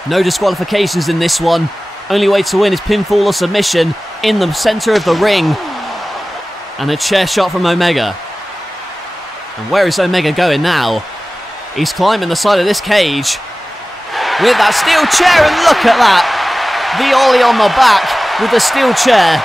No disqualifications in this one. Only way to win is pinfall or submission in the centre of the ring. And a chair shot from Omega. And where is Omega going now? He's climbing the side of this cage with that steel chair, and look at that! The Ollie on the back with the steel chair,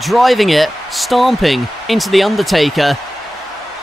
driving it, stomping into the Undertaker.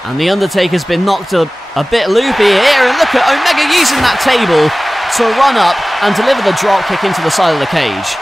And the Undertaker's been knocked a, a bit loopy here, and look at Omega using that table to run up and deliver the drop kick into the side of the cage.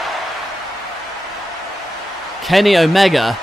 Kenny Omega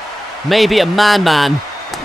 may be a man man,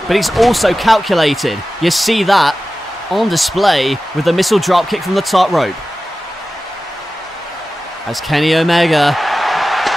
but he's also calculated. You see that on display with the missile drop kick from the top rope. As Kenny Omega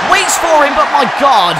waits for him, but my god!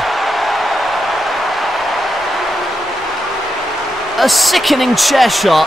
A sickening chair shot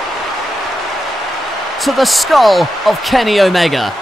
to the skull of Kenny Omega.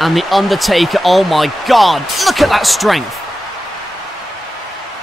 And The Undertaker, oh my god, look at that strength!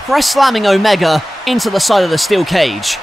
Press slamming Omega into the side of the steel cage.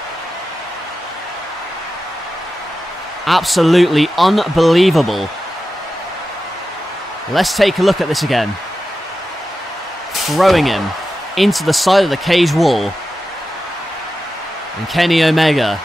Absolutely unbelievable. Let's take a look at this again. Throwing him into the side of the cage wall. And Kenny Omega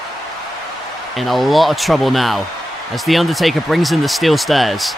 in a lot of trouble now as The Undertaker brings in the steel stairs.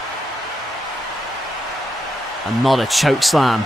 And not a choke slam.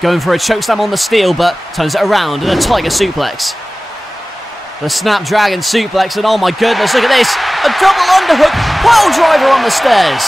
Going for a choke slam on the steel, but turns it around and a tiger suplex. The Snapdragon suplex, and oh my goodness, look at this! A double underhook pile driver on the stairs!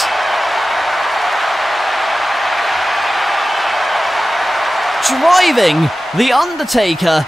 Driving The Undertaker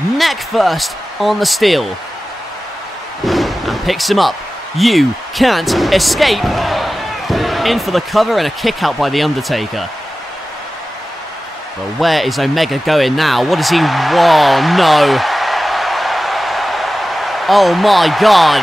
neck first on the steel. And picks him up. You can't escape in for the cover and a kick out by The Undertaker. But where is Omega going now? What is he... Whoa, no. Oh my god.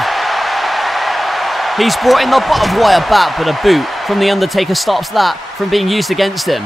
He's brought in the barbed wire bat, but a boot from The Undertaker stops that from being used against him.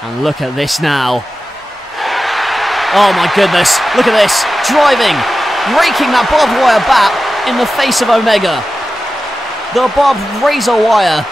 And look at this now. Oh my goodness, look at this. Driving, raking that barbed wire bat in the face of Omega. The barbed razor wire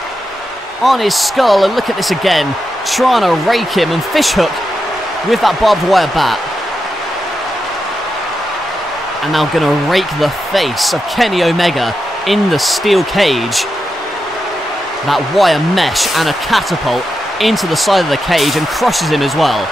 on his skull, and look at this again, trying to rake him and fishhook with that barbed wire bat. And now going to rake the face of Kenny Omega in the steel cage. That wire mesh and a catapult into the side of the cage and crushes him as well.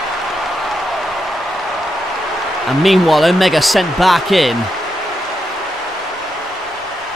And meanwhile, Omega sent back in.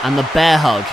And the bear hug.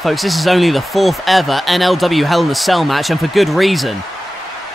Folks, this is only the fourth ever NLW Hell in a Cell match, and for good reason.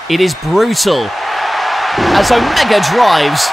It is brutal. As Omega drives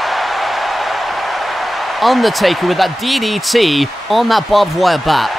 Undertaker with that DDT on that barbed wire bat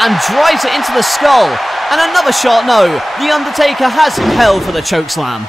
and drives it into the skull. And another shot, no. The Undertaker has held for the chokeslam.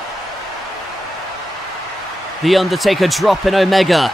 The Undertaker dropping Omega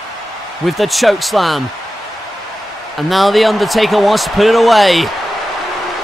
with the choke slam. And now the Undertaker wants to put it away.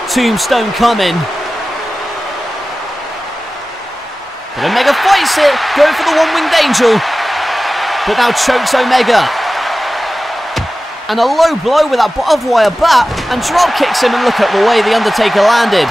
Tombstone coming. But Omega fights it, going for the one-winged angel. But now chokes Omega. And a low blow with that barbed wire bat and drop kicks him and look at the way the Undertaker landed.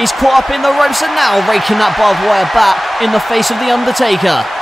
He's caught up in the ropes and now raking that barbed wire bat in the face of the Undertaker.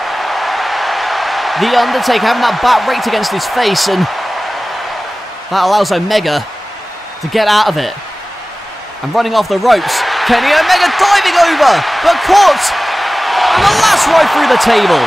The Undertaker having that bat raked against his face and that allows Omega to get out of it. And running off the ropes, Kenny Omega diving over, but caught and the last right through the table.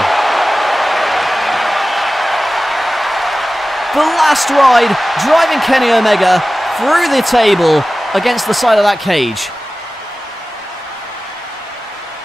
The last ride, driving Kenny Omega through the table against the side of that cage.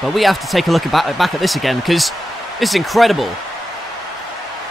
But we have to take a look back, back at this again because it's incredible.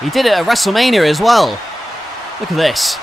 He did it at WrestleMania as well. Look at this.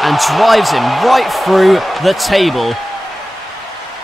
And drives him right through the table.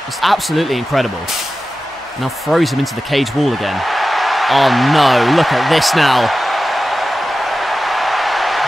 It's absolutely incredible. Now throws him into the cage wall again. Oh no, look at this now.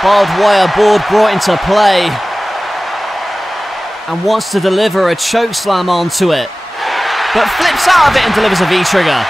Barbed wire board brought into play. And wants to deliver a choke slam onto it. But flips out of it and delivers a V-trigger.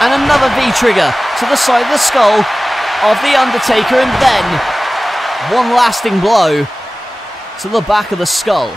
And another V-trigger to the side of the skull of The Undertaker. And then one lasting blow to the back of the skull.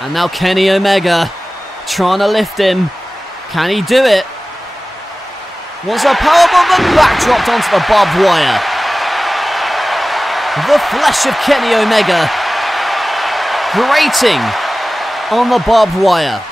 And now Kenny Omega trying to lift him. Can he do it? Wants a powerbomb and backdropped onto the barbed wire. The flesh of Kenny Omega grating on the barbed wire.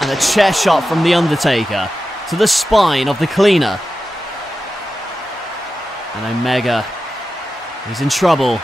And a chair shot from The Undertaker to the spine of the cleaner. And Omega is in trouble.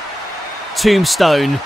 Tombstone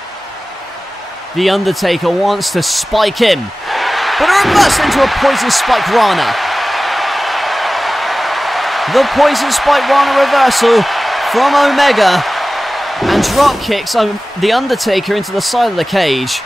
the Undertaker wants to spike him. But a reversal into a Poison Spike Rana. The Poison Spike Rana reversal from Omega. And drop kicks The Undertaker into the side of the cage.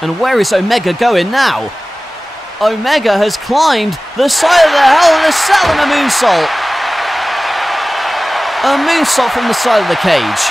And where is Omega going now? Omega has climbed the side of the Hell in a Cell and a moonsault. A moonsault from the side of the cage.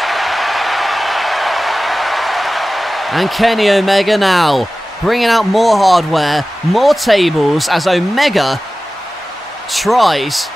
And Kenny Omega now bringing out more hardware, more tables as Omega tries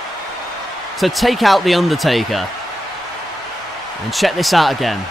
to take out The Undertaker. And check this out again.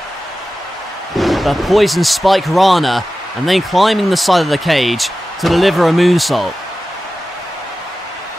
The Poison Spike Rana and then climbing the side of the cage to deliver a moonsault.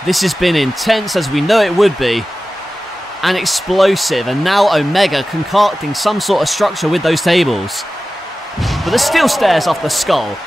This has been intense as we know it would be and explosive and now Omega concocting some sort of structure with those tables. But the steel stairs off the skull.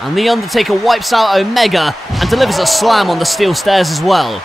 And The Undertaker wipes out Omega and delivers a slam on the steel stairs as well.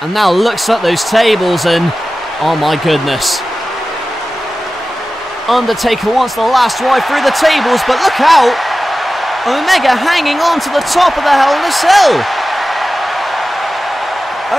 And now looks at those tables and... Oh my goodness. Undertaker wants the last ride through the tables, but look out! Omega hanging on to the top of the Hell in a Cell.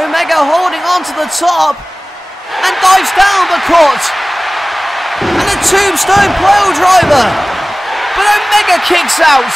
Omega holding on to the top and dives down but caught. And a tombstone pile driver. But Omega kicks out.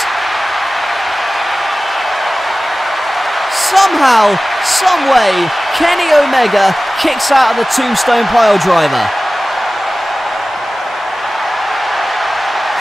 Somehow, someway, Kenny Omega kicks out of the tombstone pile driver.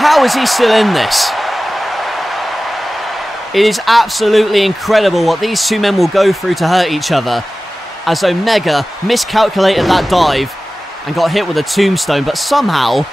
How is he still in this? It is absolutely incredible what these two men will go through to hurt each other as Omega miscalculated that dive and got hit with a tombstone, but somehow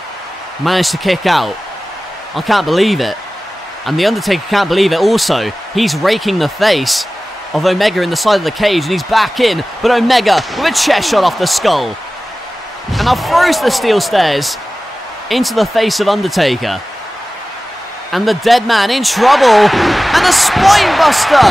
managed to kick out. I can't believe it. And The Undertaker can't believe it also. He's raking the face of Omega in the side of the cage and he's back in. But Omega with a chest shot off the skull. And now throws the steel stairs into the face of Undertaker. And the dead man in trouble. And a spine buster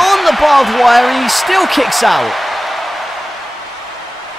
on the barbed wire and he still kicks out.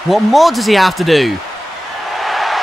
What more does he have to do?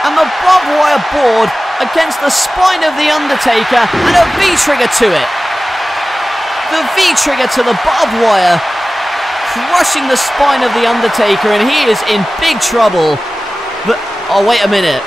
And the barbed wire board against the spine of The Undertaker and a V-trigger to it. The V-trigger to the barbed wire, crushing the spine of The Undertaker and he is in big trouble. But, oh wait a minute.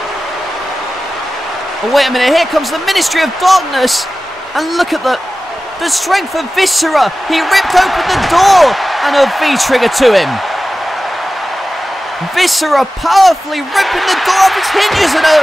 Oh wait a minute, here comes the Ministry of Darkness. And look at the, the strength of Viscera. He ripped open the door and a V-trigger to him. Viscera powerfully ripping the door off its hinges and a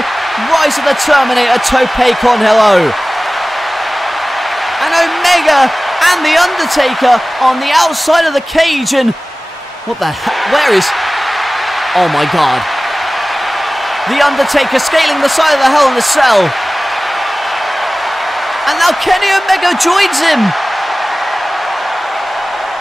Rise of the Terminator Tope Hello. And Omega and The Undertaker on the outside of the cage and what the hell? Where is... Oh my god. The Undertaker scaling the side of the Hell in a Cell. And now Kenny Omega joins him.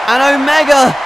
And Omega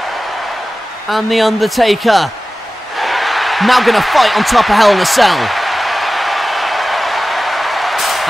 and The Undertaker now going to fight on top of Hell in a Cell.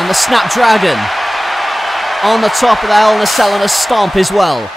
And the Snapdragon on the top of the Hell in a Cell and a stomp as well.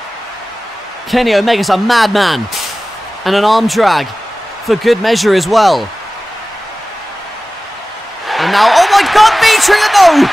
Kenny Omega's a madman. And an arm drag for good measure as well. And now, oh my god, V-Trigger, no!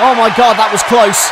Oh my god, that was close.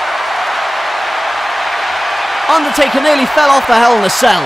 Undertaker nearly fell off the Hell in a Cell.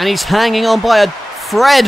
And he's hanging on by a thread.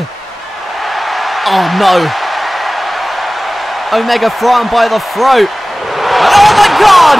Oh no. Omega thrown by the throat. And oh my god!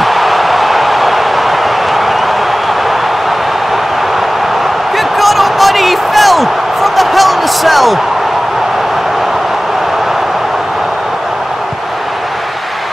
Good God Almighty, he fell from the Hell in a Cell.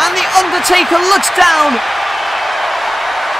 And the Undertaker looks down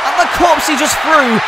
at the corpse he just threw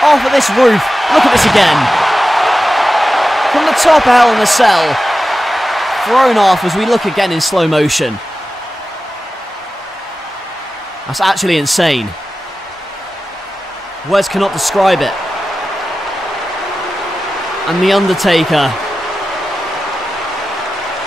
off of this roof. Look at this again. From the top Hell in a Cell. Thrown off as we look again in slow motion. That's actually insane. Words cannot describe it. And The Undertaker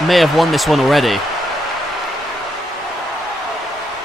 may have won this one already.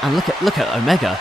And look at look at Omega.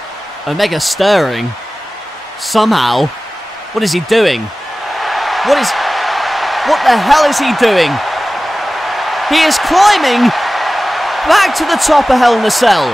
Omega stirring. Somehow. What is he doing? What is... What the hell is he doing? He is climbing back to the top of Hell in a Cell.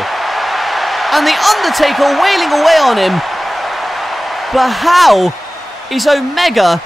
And The Undertaker wailing away on him. But how is Omega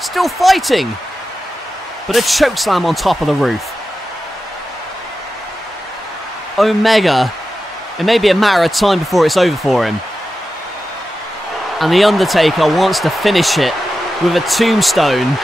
still fighting? But a choke slam on top of the roof. Omega, it may be a matter of time before it's over for him. And The Undertaker wants to finish it with a tombstone.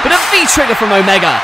But a V-trigger from Omega.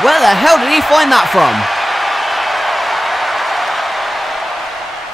Where the hell did he find that from?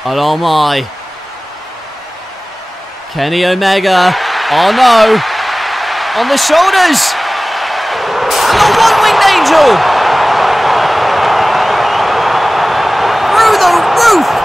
Oh my. Kenny Omega. Oh no. On the shoulders. And the one-winged angel. Through the roof.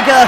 Omega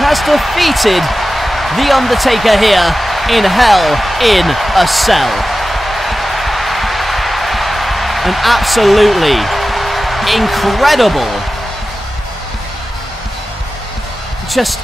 has defeated The Undertaker here in Hell in a Cell. An absolutely incredible. Just.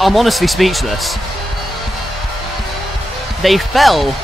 I'm honestly speechless. They fell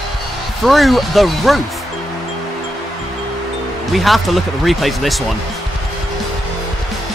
through the roof. We have to look at the replays of this one.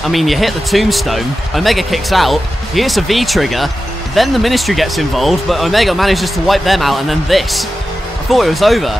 I mean, you hit the tombstone, Omega kicks out, he hits a V-trigger, then the Ministry gets involved, but Omega manages to wipe them out, and then this. I thought it was over.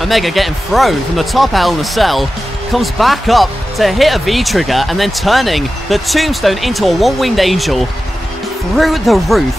Omega getting thrown from the top out in the Cell, comes back up to hit a V-trigger, and then turning the tombstone into a one-winged angel through the roof,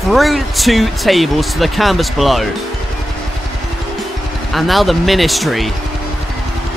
through two tables to the canvas below. And now the Ministry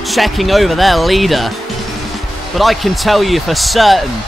checking over their leader but I can tell you for certain,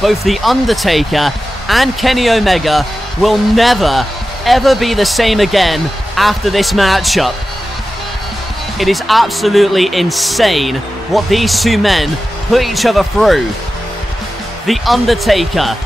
both The Undertaker and Kenny Omega will never, ever be the same again after this matchup. It is absolutely insane what these two men put each other through. The Undertaker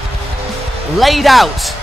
laid out,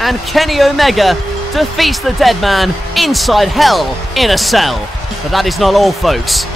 and Kenny Omega defeats the dead man inside hell in a cell. But that is not all, folks.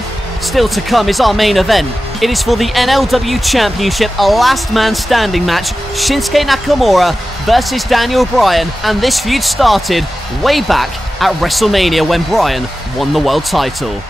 Still to come is our main event. It is for the NLW Championship, a last man standing match Shinsuke Nakamura versus Daniel Bryan, and this feud started way back at WrestleMania when Bryan won the world title.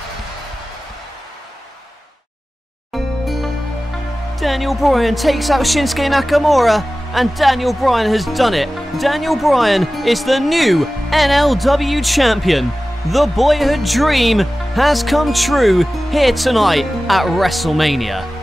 Daniel Bryan takes out Shinsuke Nakamura, and Daniel Bryan has done it. Daniel Bryan is the new NLW champion. The boyhood dream has come true here tonight at WrestleMania.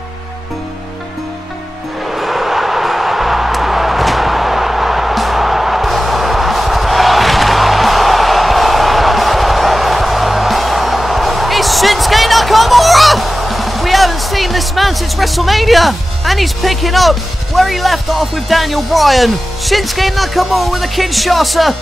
Shinsuke Nakamura! We haven't seen this man since WrestleMania, and he's picking up where he left off with Daniel Bryan. Shinsuke Nakamura with a Kinshasa.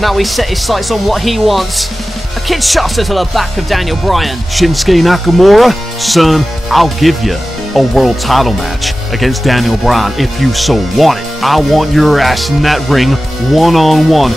Now he set his sights on what he wants. A Kinshasa to the back of Daniel Bryan. Shinsuke Nakamura, son, I'll give you a world title match against Daniel Bryan if you so want it. I want your ass in that ring one on one.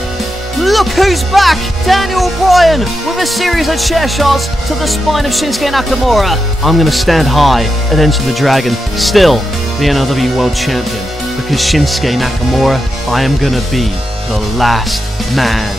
Look who's back! Daniel Bryan with a series of chair shots to the spine of Shinsuke Nakamura. I'm gonna stand high and enter the dragon, still the NLW World Champion. Because Shinsuke Nakamura, I am gonna be the last man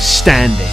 standing.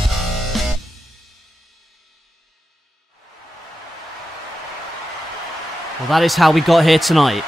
Well, that is how we got here tonight.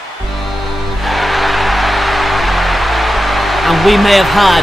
And we may have had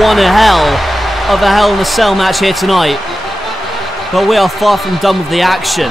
one hell of a Hell in a Cell match here tonight. But we are far from done with the action.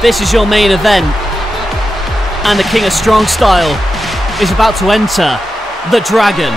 This is your main event. And the King of Strong Style is about to enter the Dragon.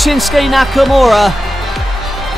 Shinsuke Nakamura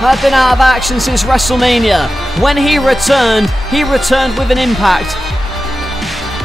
had been out of action since WrestleMania. When he returned, he returned with an impact,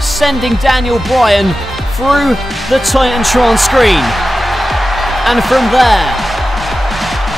sending Daniel Bryan through the Titantron screen. And from there,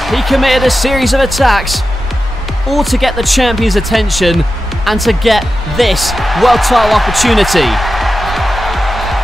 he committed a series of attacks, all to get the champion's attention and to get this world title opportunity.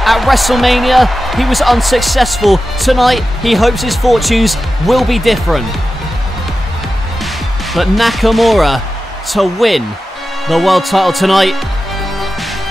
At WrestleMania, he was unsuccessful. Tonight, he hopes his fortunes will be different. But Nakamura, to win the world title tonight,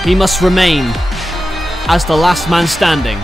he must remain as the last man standing.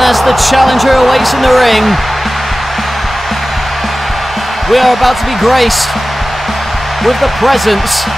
And as the challenger awaits in the ring, we are about to be graced with the presence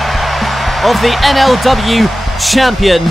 of the NLW champion,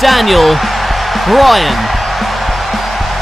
Daniel Bryan,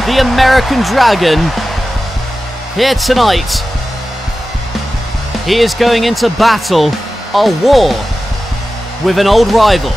the American Dragon, here tonight. He is going into battle, a war, with an old rival.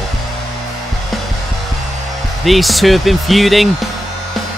These two have been feuding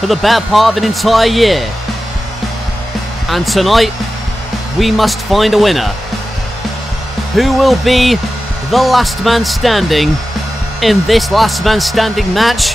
for the better part of an entire year. And tonight, we must find a winner. Who will be the last man standing in this last man standing match?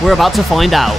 We're about to find out.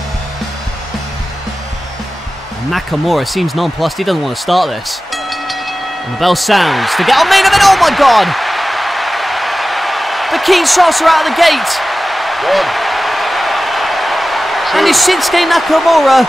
Nakamura seems nonplussed. He doesn't want to start this. And the bell sounds to get on main event. Oh my god! The keen shots are out of the gate. One. And is Shinsuke Nakamura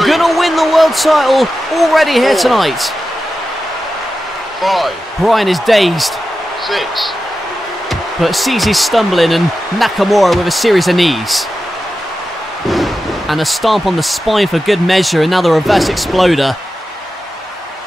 Three. gonna win the world title already here tonight? Five. Bryan is dazed, Six. but sees he's stumbling and Nakamura with a series of knees. And a stomp on the spine for good measure, and now the reverse exploder.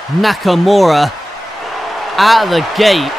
Nakamura out of the gate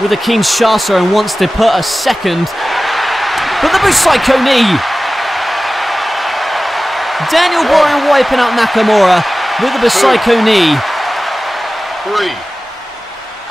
with a Kinshasa and wants to put a second. But the Busaiku knee! Daniel Bryan wiping out Nakamura with the Busaiku knee. Three.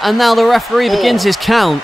And now the referee Four. begins his count.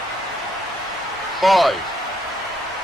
Five.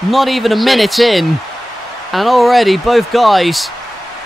Not even a minute in. And already both guys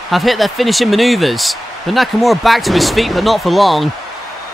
have hit their finishing maneuvers. But Nakamura back to his feet, but not for long.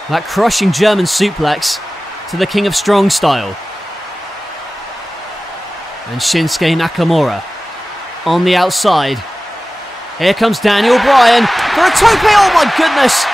That crushing German suplex to the King of Strong style. And Shinsuke Nakamura on the outside. Here comes Daniel Bryan for a tope. Oh my goodness!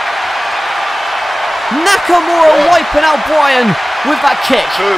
Nakamura wiping out Bryan with that kick. Two.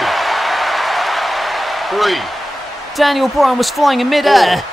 Three. Daniel Bryan was flying in midair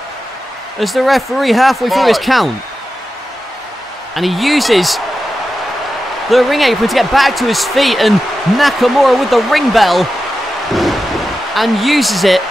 as the referee halfway through his count. And he uses the ring apron to get back to his feet and Nakamura with the ring bell and uses it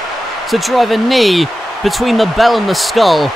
to drive a knee between the bell and the skull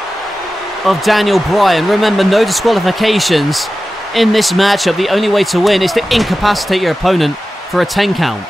of Daniel Bryan. Remember, no disqualifications in this matchup. The only way to win is to incapacitate your opponent for a 10 count.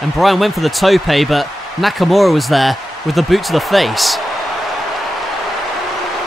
And Bryan went for the tope, but Nakamura was there with the boot to the face.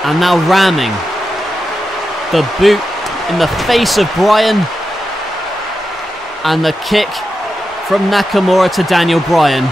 And now ramming the boot in the face of Bryan. And the kick from Nakamura to Daniel Bryan.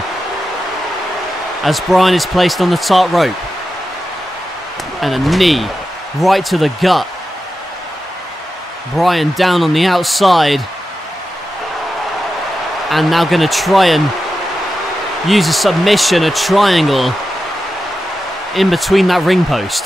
As Bryan is placed on the top rope. And a knee right to the gut. Bryan down on the outside. And now going to try and use a submission, a triangle in between that ring post.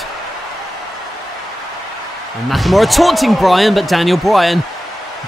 And Nakamura taunting Bryan, but Daniel Bryan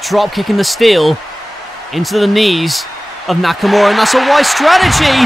drop kicking the steel into the knees of Nakamura, and that's a wise strategy.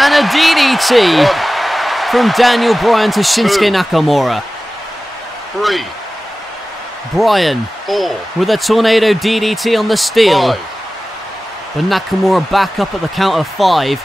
And a DDT. From Daniel Bryan to Shinsuke Two. Nakamura. Three. Bryan Four. with a tornado DDT on the steel. Five. But Nakamura back up at the count of five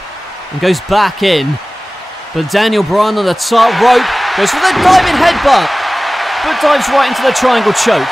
and goes back in. But Daniel Bryan on the top rope goes for the diving headbutt, but dives right into the triangle choke.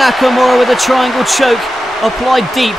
Nakamura with a triangle choke applied deep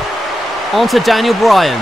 onto Daniel Bryan.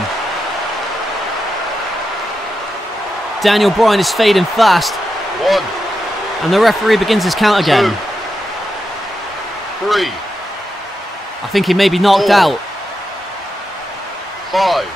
Daniel Bryan is fading fast, One. and the referee begins his count again. Two. Three. I think he may be knocked Four. out. Five.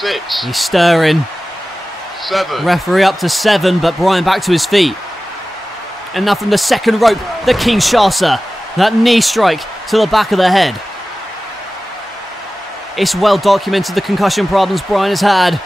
Six. He's stirring. Seven. Referee up to seven, but Bryan back to his feet. And now from the second rope, the Kinshasa. That knee strike to the back of the head. It's well documented the concussion problems Bryan has had.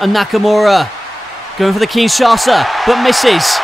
And Nakamura going for the Kinshasa, but misses.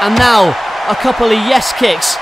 And now a couple of yes kicks,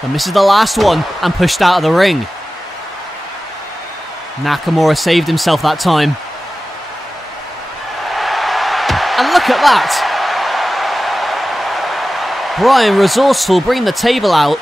but misses the last one and pushed out of the ring. Nakamura saved himself that time. And look at that! Bryan resourceful, bringing the table out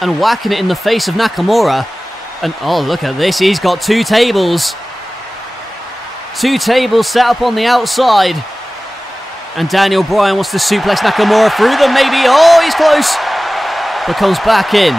and whacking it in the face of Nakamura. And oh, look at this, he's got two tables. Two tables set up on the outside. And Daniel Bryan wants to suplex Nakamura through them, maybe. Oh, he's close. But comes back in.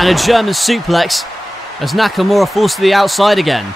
And a German suplex as Nakamura falls to the outside again.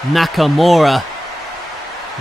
Nakamura.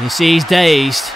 You see, he's dazed.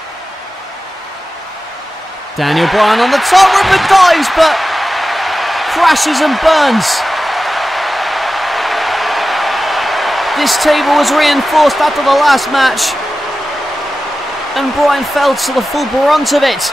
Daniel Bryan on the top rope and dives, but crashes and burns. This table was reinforced after the last match, and Bryan fell to the full brunt of it.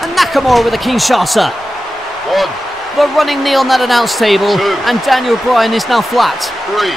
And Nakamura with a Kinshasa. One. The running knee on that announce table, Two. and Daniel Bryan is now flat. Three.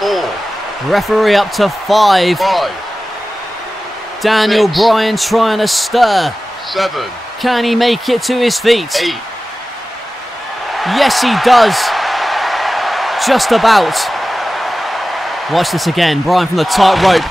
Four. Referee up to five. Five. Daniel Six. Bryan trying to stir. Seven. Can he make it to his feet? Eight. Yes, he does. Just about. Watch this again. Bryan from the top rope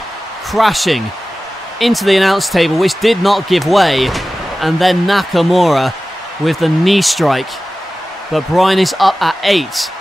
crashing into the announce table, which did not give way. And then Nakamura with the knee strike. But Bryan is up at eight.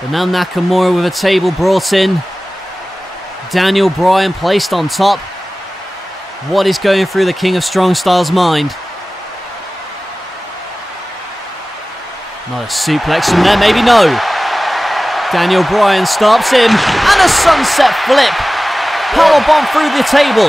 But now Nakamura with a table brought in. Daniel Bryan placed on top. What is going through the King of Strong Style's mind? Not a suplex from there, maybe no. Daniel Bryan stops him, and a sunset flip. Powerbomb through the table.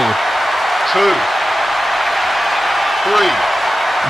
Two. Three.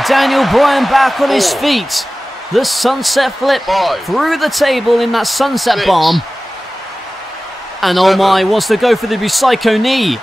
Daniel Bryan back on his feet. The sunset flip Five. through the table in that sunset Six. bomb. And oh Seven. my, wants to go for the Busaiku knee.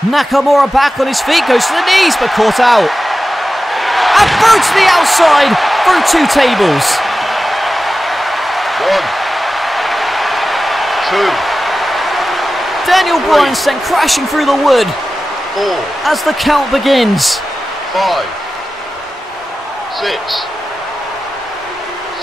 Nakamura back on his feet, goes to the knees, but caught out. And through to the outside, through two tables. One. Two. Daniel Bryan sent crashing through the wood Four. as the count begins. Five. Six.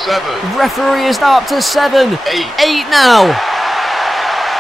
Seven. Referee is now up to seven. Eight. Eight now.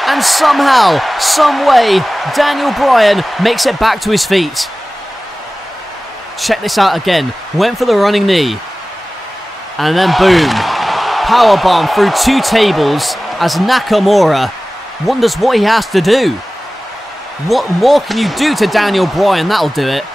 And somehow, some way, Daniel Bryan makes it back to his feet. Check this out again. Went for the running knee. And then boom. Powerbomb through two tables as Nakamura wonders what he has to do. What more can you do to Daniel Bryan? That'll do it.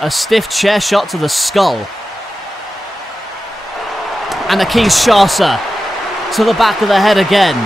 A stiff chair shot to the skull. And a Kinshasa to the back of the head again.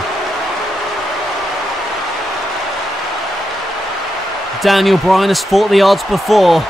Daniel Bryan has fought the odds before.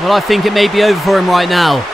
But I think it may be over for him right now.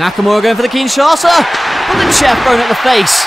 Nakamura going for the Kinshasa. But the chair thrown at the face.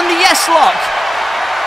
And the yes lock.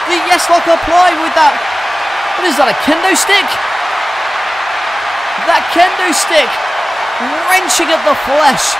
The yes lock applied with that. What is that, a kendo stick? That kendo stick wrenching at the flesh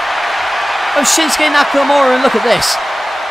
of Shinsuke Nakamura. And look at this.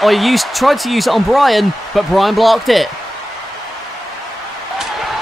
I used tried to use it on Bryan, but Bryan blocked it.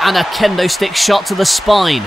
And a kendo stick shot to the spine.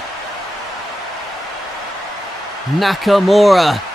Nakamura.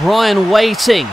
Bryan waiting.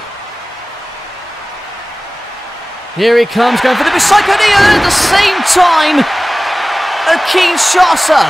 Here he comes, going for the knee, and at the same time, a keen Kinshasa.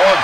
One.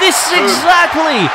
This is exactly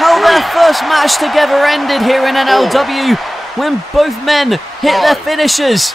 how their first match together ended here in NLW when both men hit their Five. finishers.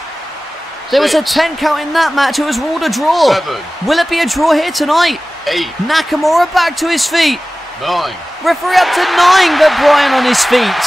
There was a 10 count in that match. It was ruled a draw. Seven. Will it be a draw here tonight? Eight. Nakamura back to his feet. Nine. Referee up to nine, but Bryan on his feet.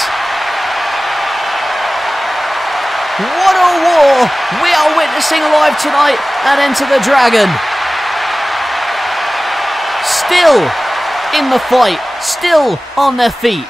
What a war we are witnessing live tonight at Enter the Dragon. Still in the fight, still on their feet.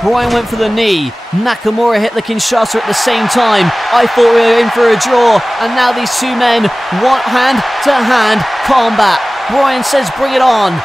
Bryan went for the knee. Nakamura hit the Kinshasa at the same time. I thought we were in for a draw, and now these two men want hand to hand combat. Bryan says, bring it on.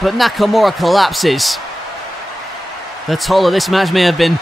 But Nakamura collapses. The toll of this match may have been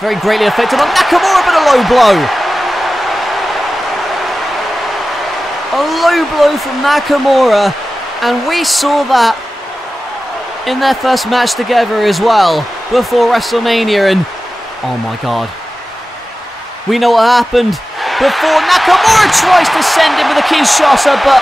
very greatly affected on Nakamura, but a low blow. A low blow from Nakamura, and we saw that in their first match together as well before WrestleMania. And oh my god, we know what happened before Nakamura tries to send him with a Kinshasa, but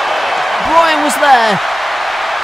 Bryan was there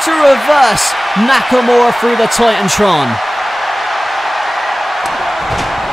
to reverse Nakamura through the Titantron.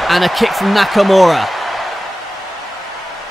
And a kick from Nakamura.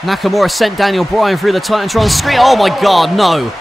Nakamura sent Daniel Bryan through the Titantron screen. Oh my god, no.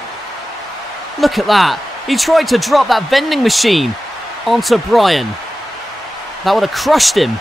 Look at that. He tried to drop that vending machine onto Bryan. That would have crushed him.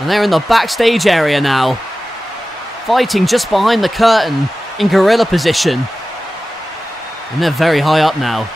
And they're in the backstage area now. Fighting just behind the curtain in gorilla position. And they're very high up now.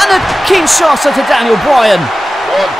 And a keen Kinshasa to Daniel Bryan. One.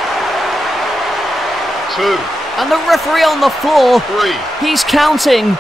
Two. And the referee on the floor, Three. he's counting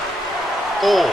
Four.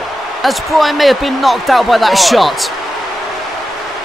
as Bryan may have been knocked out by that Five. shot.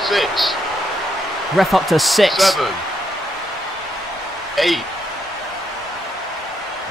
Six. Ref up to six. Seven. Eight.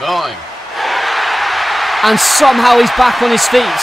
Nine. And somehow he's back on his feet.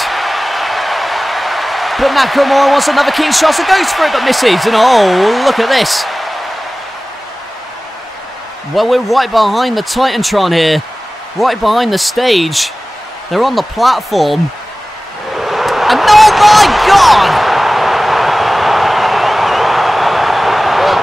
But Nakamura wants another Kinshasa, goes for it but misses. And oh, look at this. Well, we're right behind the Titantron here. Right behind the stage. They're on the platform. And oh my god! One.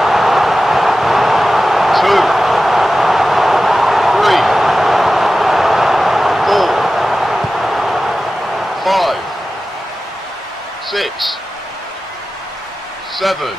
Two. Three. Four. Five. Six. Seven.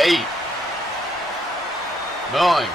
Eight. Nine.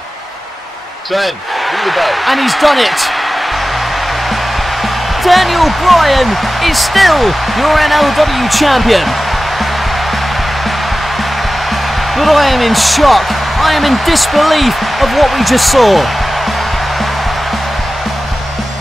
Ten. And he's done it. Daniel Bryan is still your NLW champion. But I am in shock I am in disbelief of what we just saw.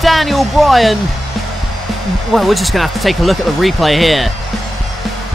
Daniel Bryan. Well, we're just going to have to take a look at the replay here.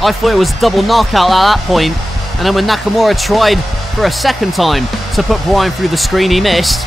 I thought it was a double knockout at that point, and then when Nakamura tried for a second time to put Bryan through the screen, he missed.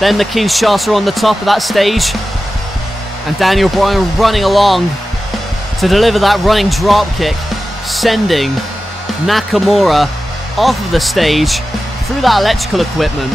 Then the Kinshasa on the top of that stage, and Daniel Bryan running along to deliver that running drop kick, sending Nakamura off of the stage through that electrical equipment.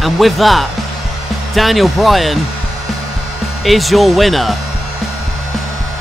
And with that, Daniel Bryan is your winner.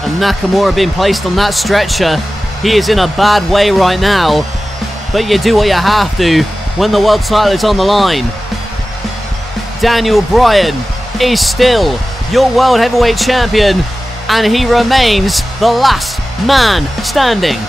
And Nakamura being placed on that stretcher, he is in a bad way right now. But you do what you have to when the world title is on the line. Daniel Bryan is still your world heavyweight champion, and he remains the last man standing.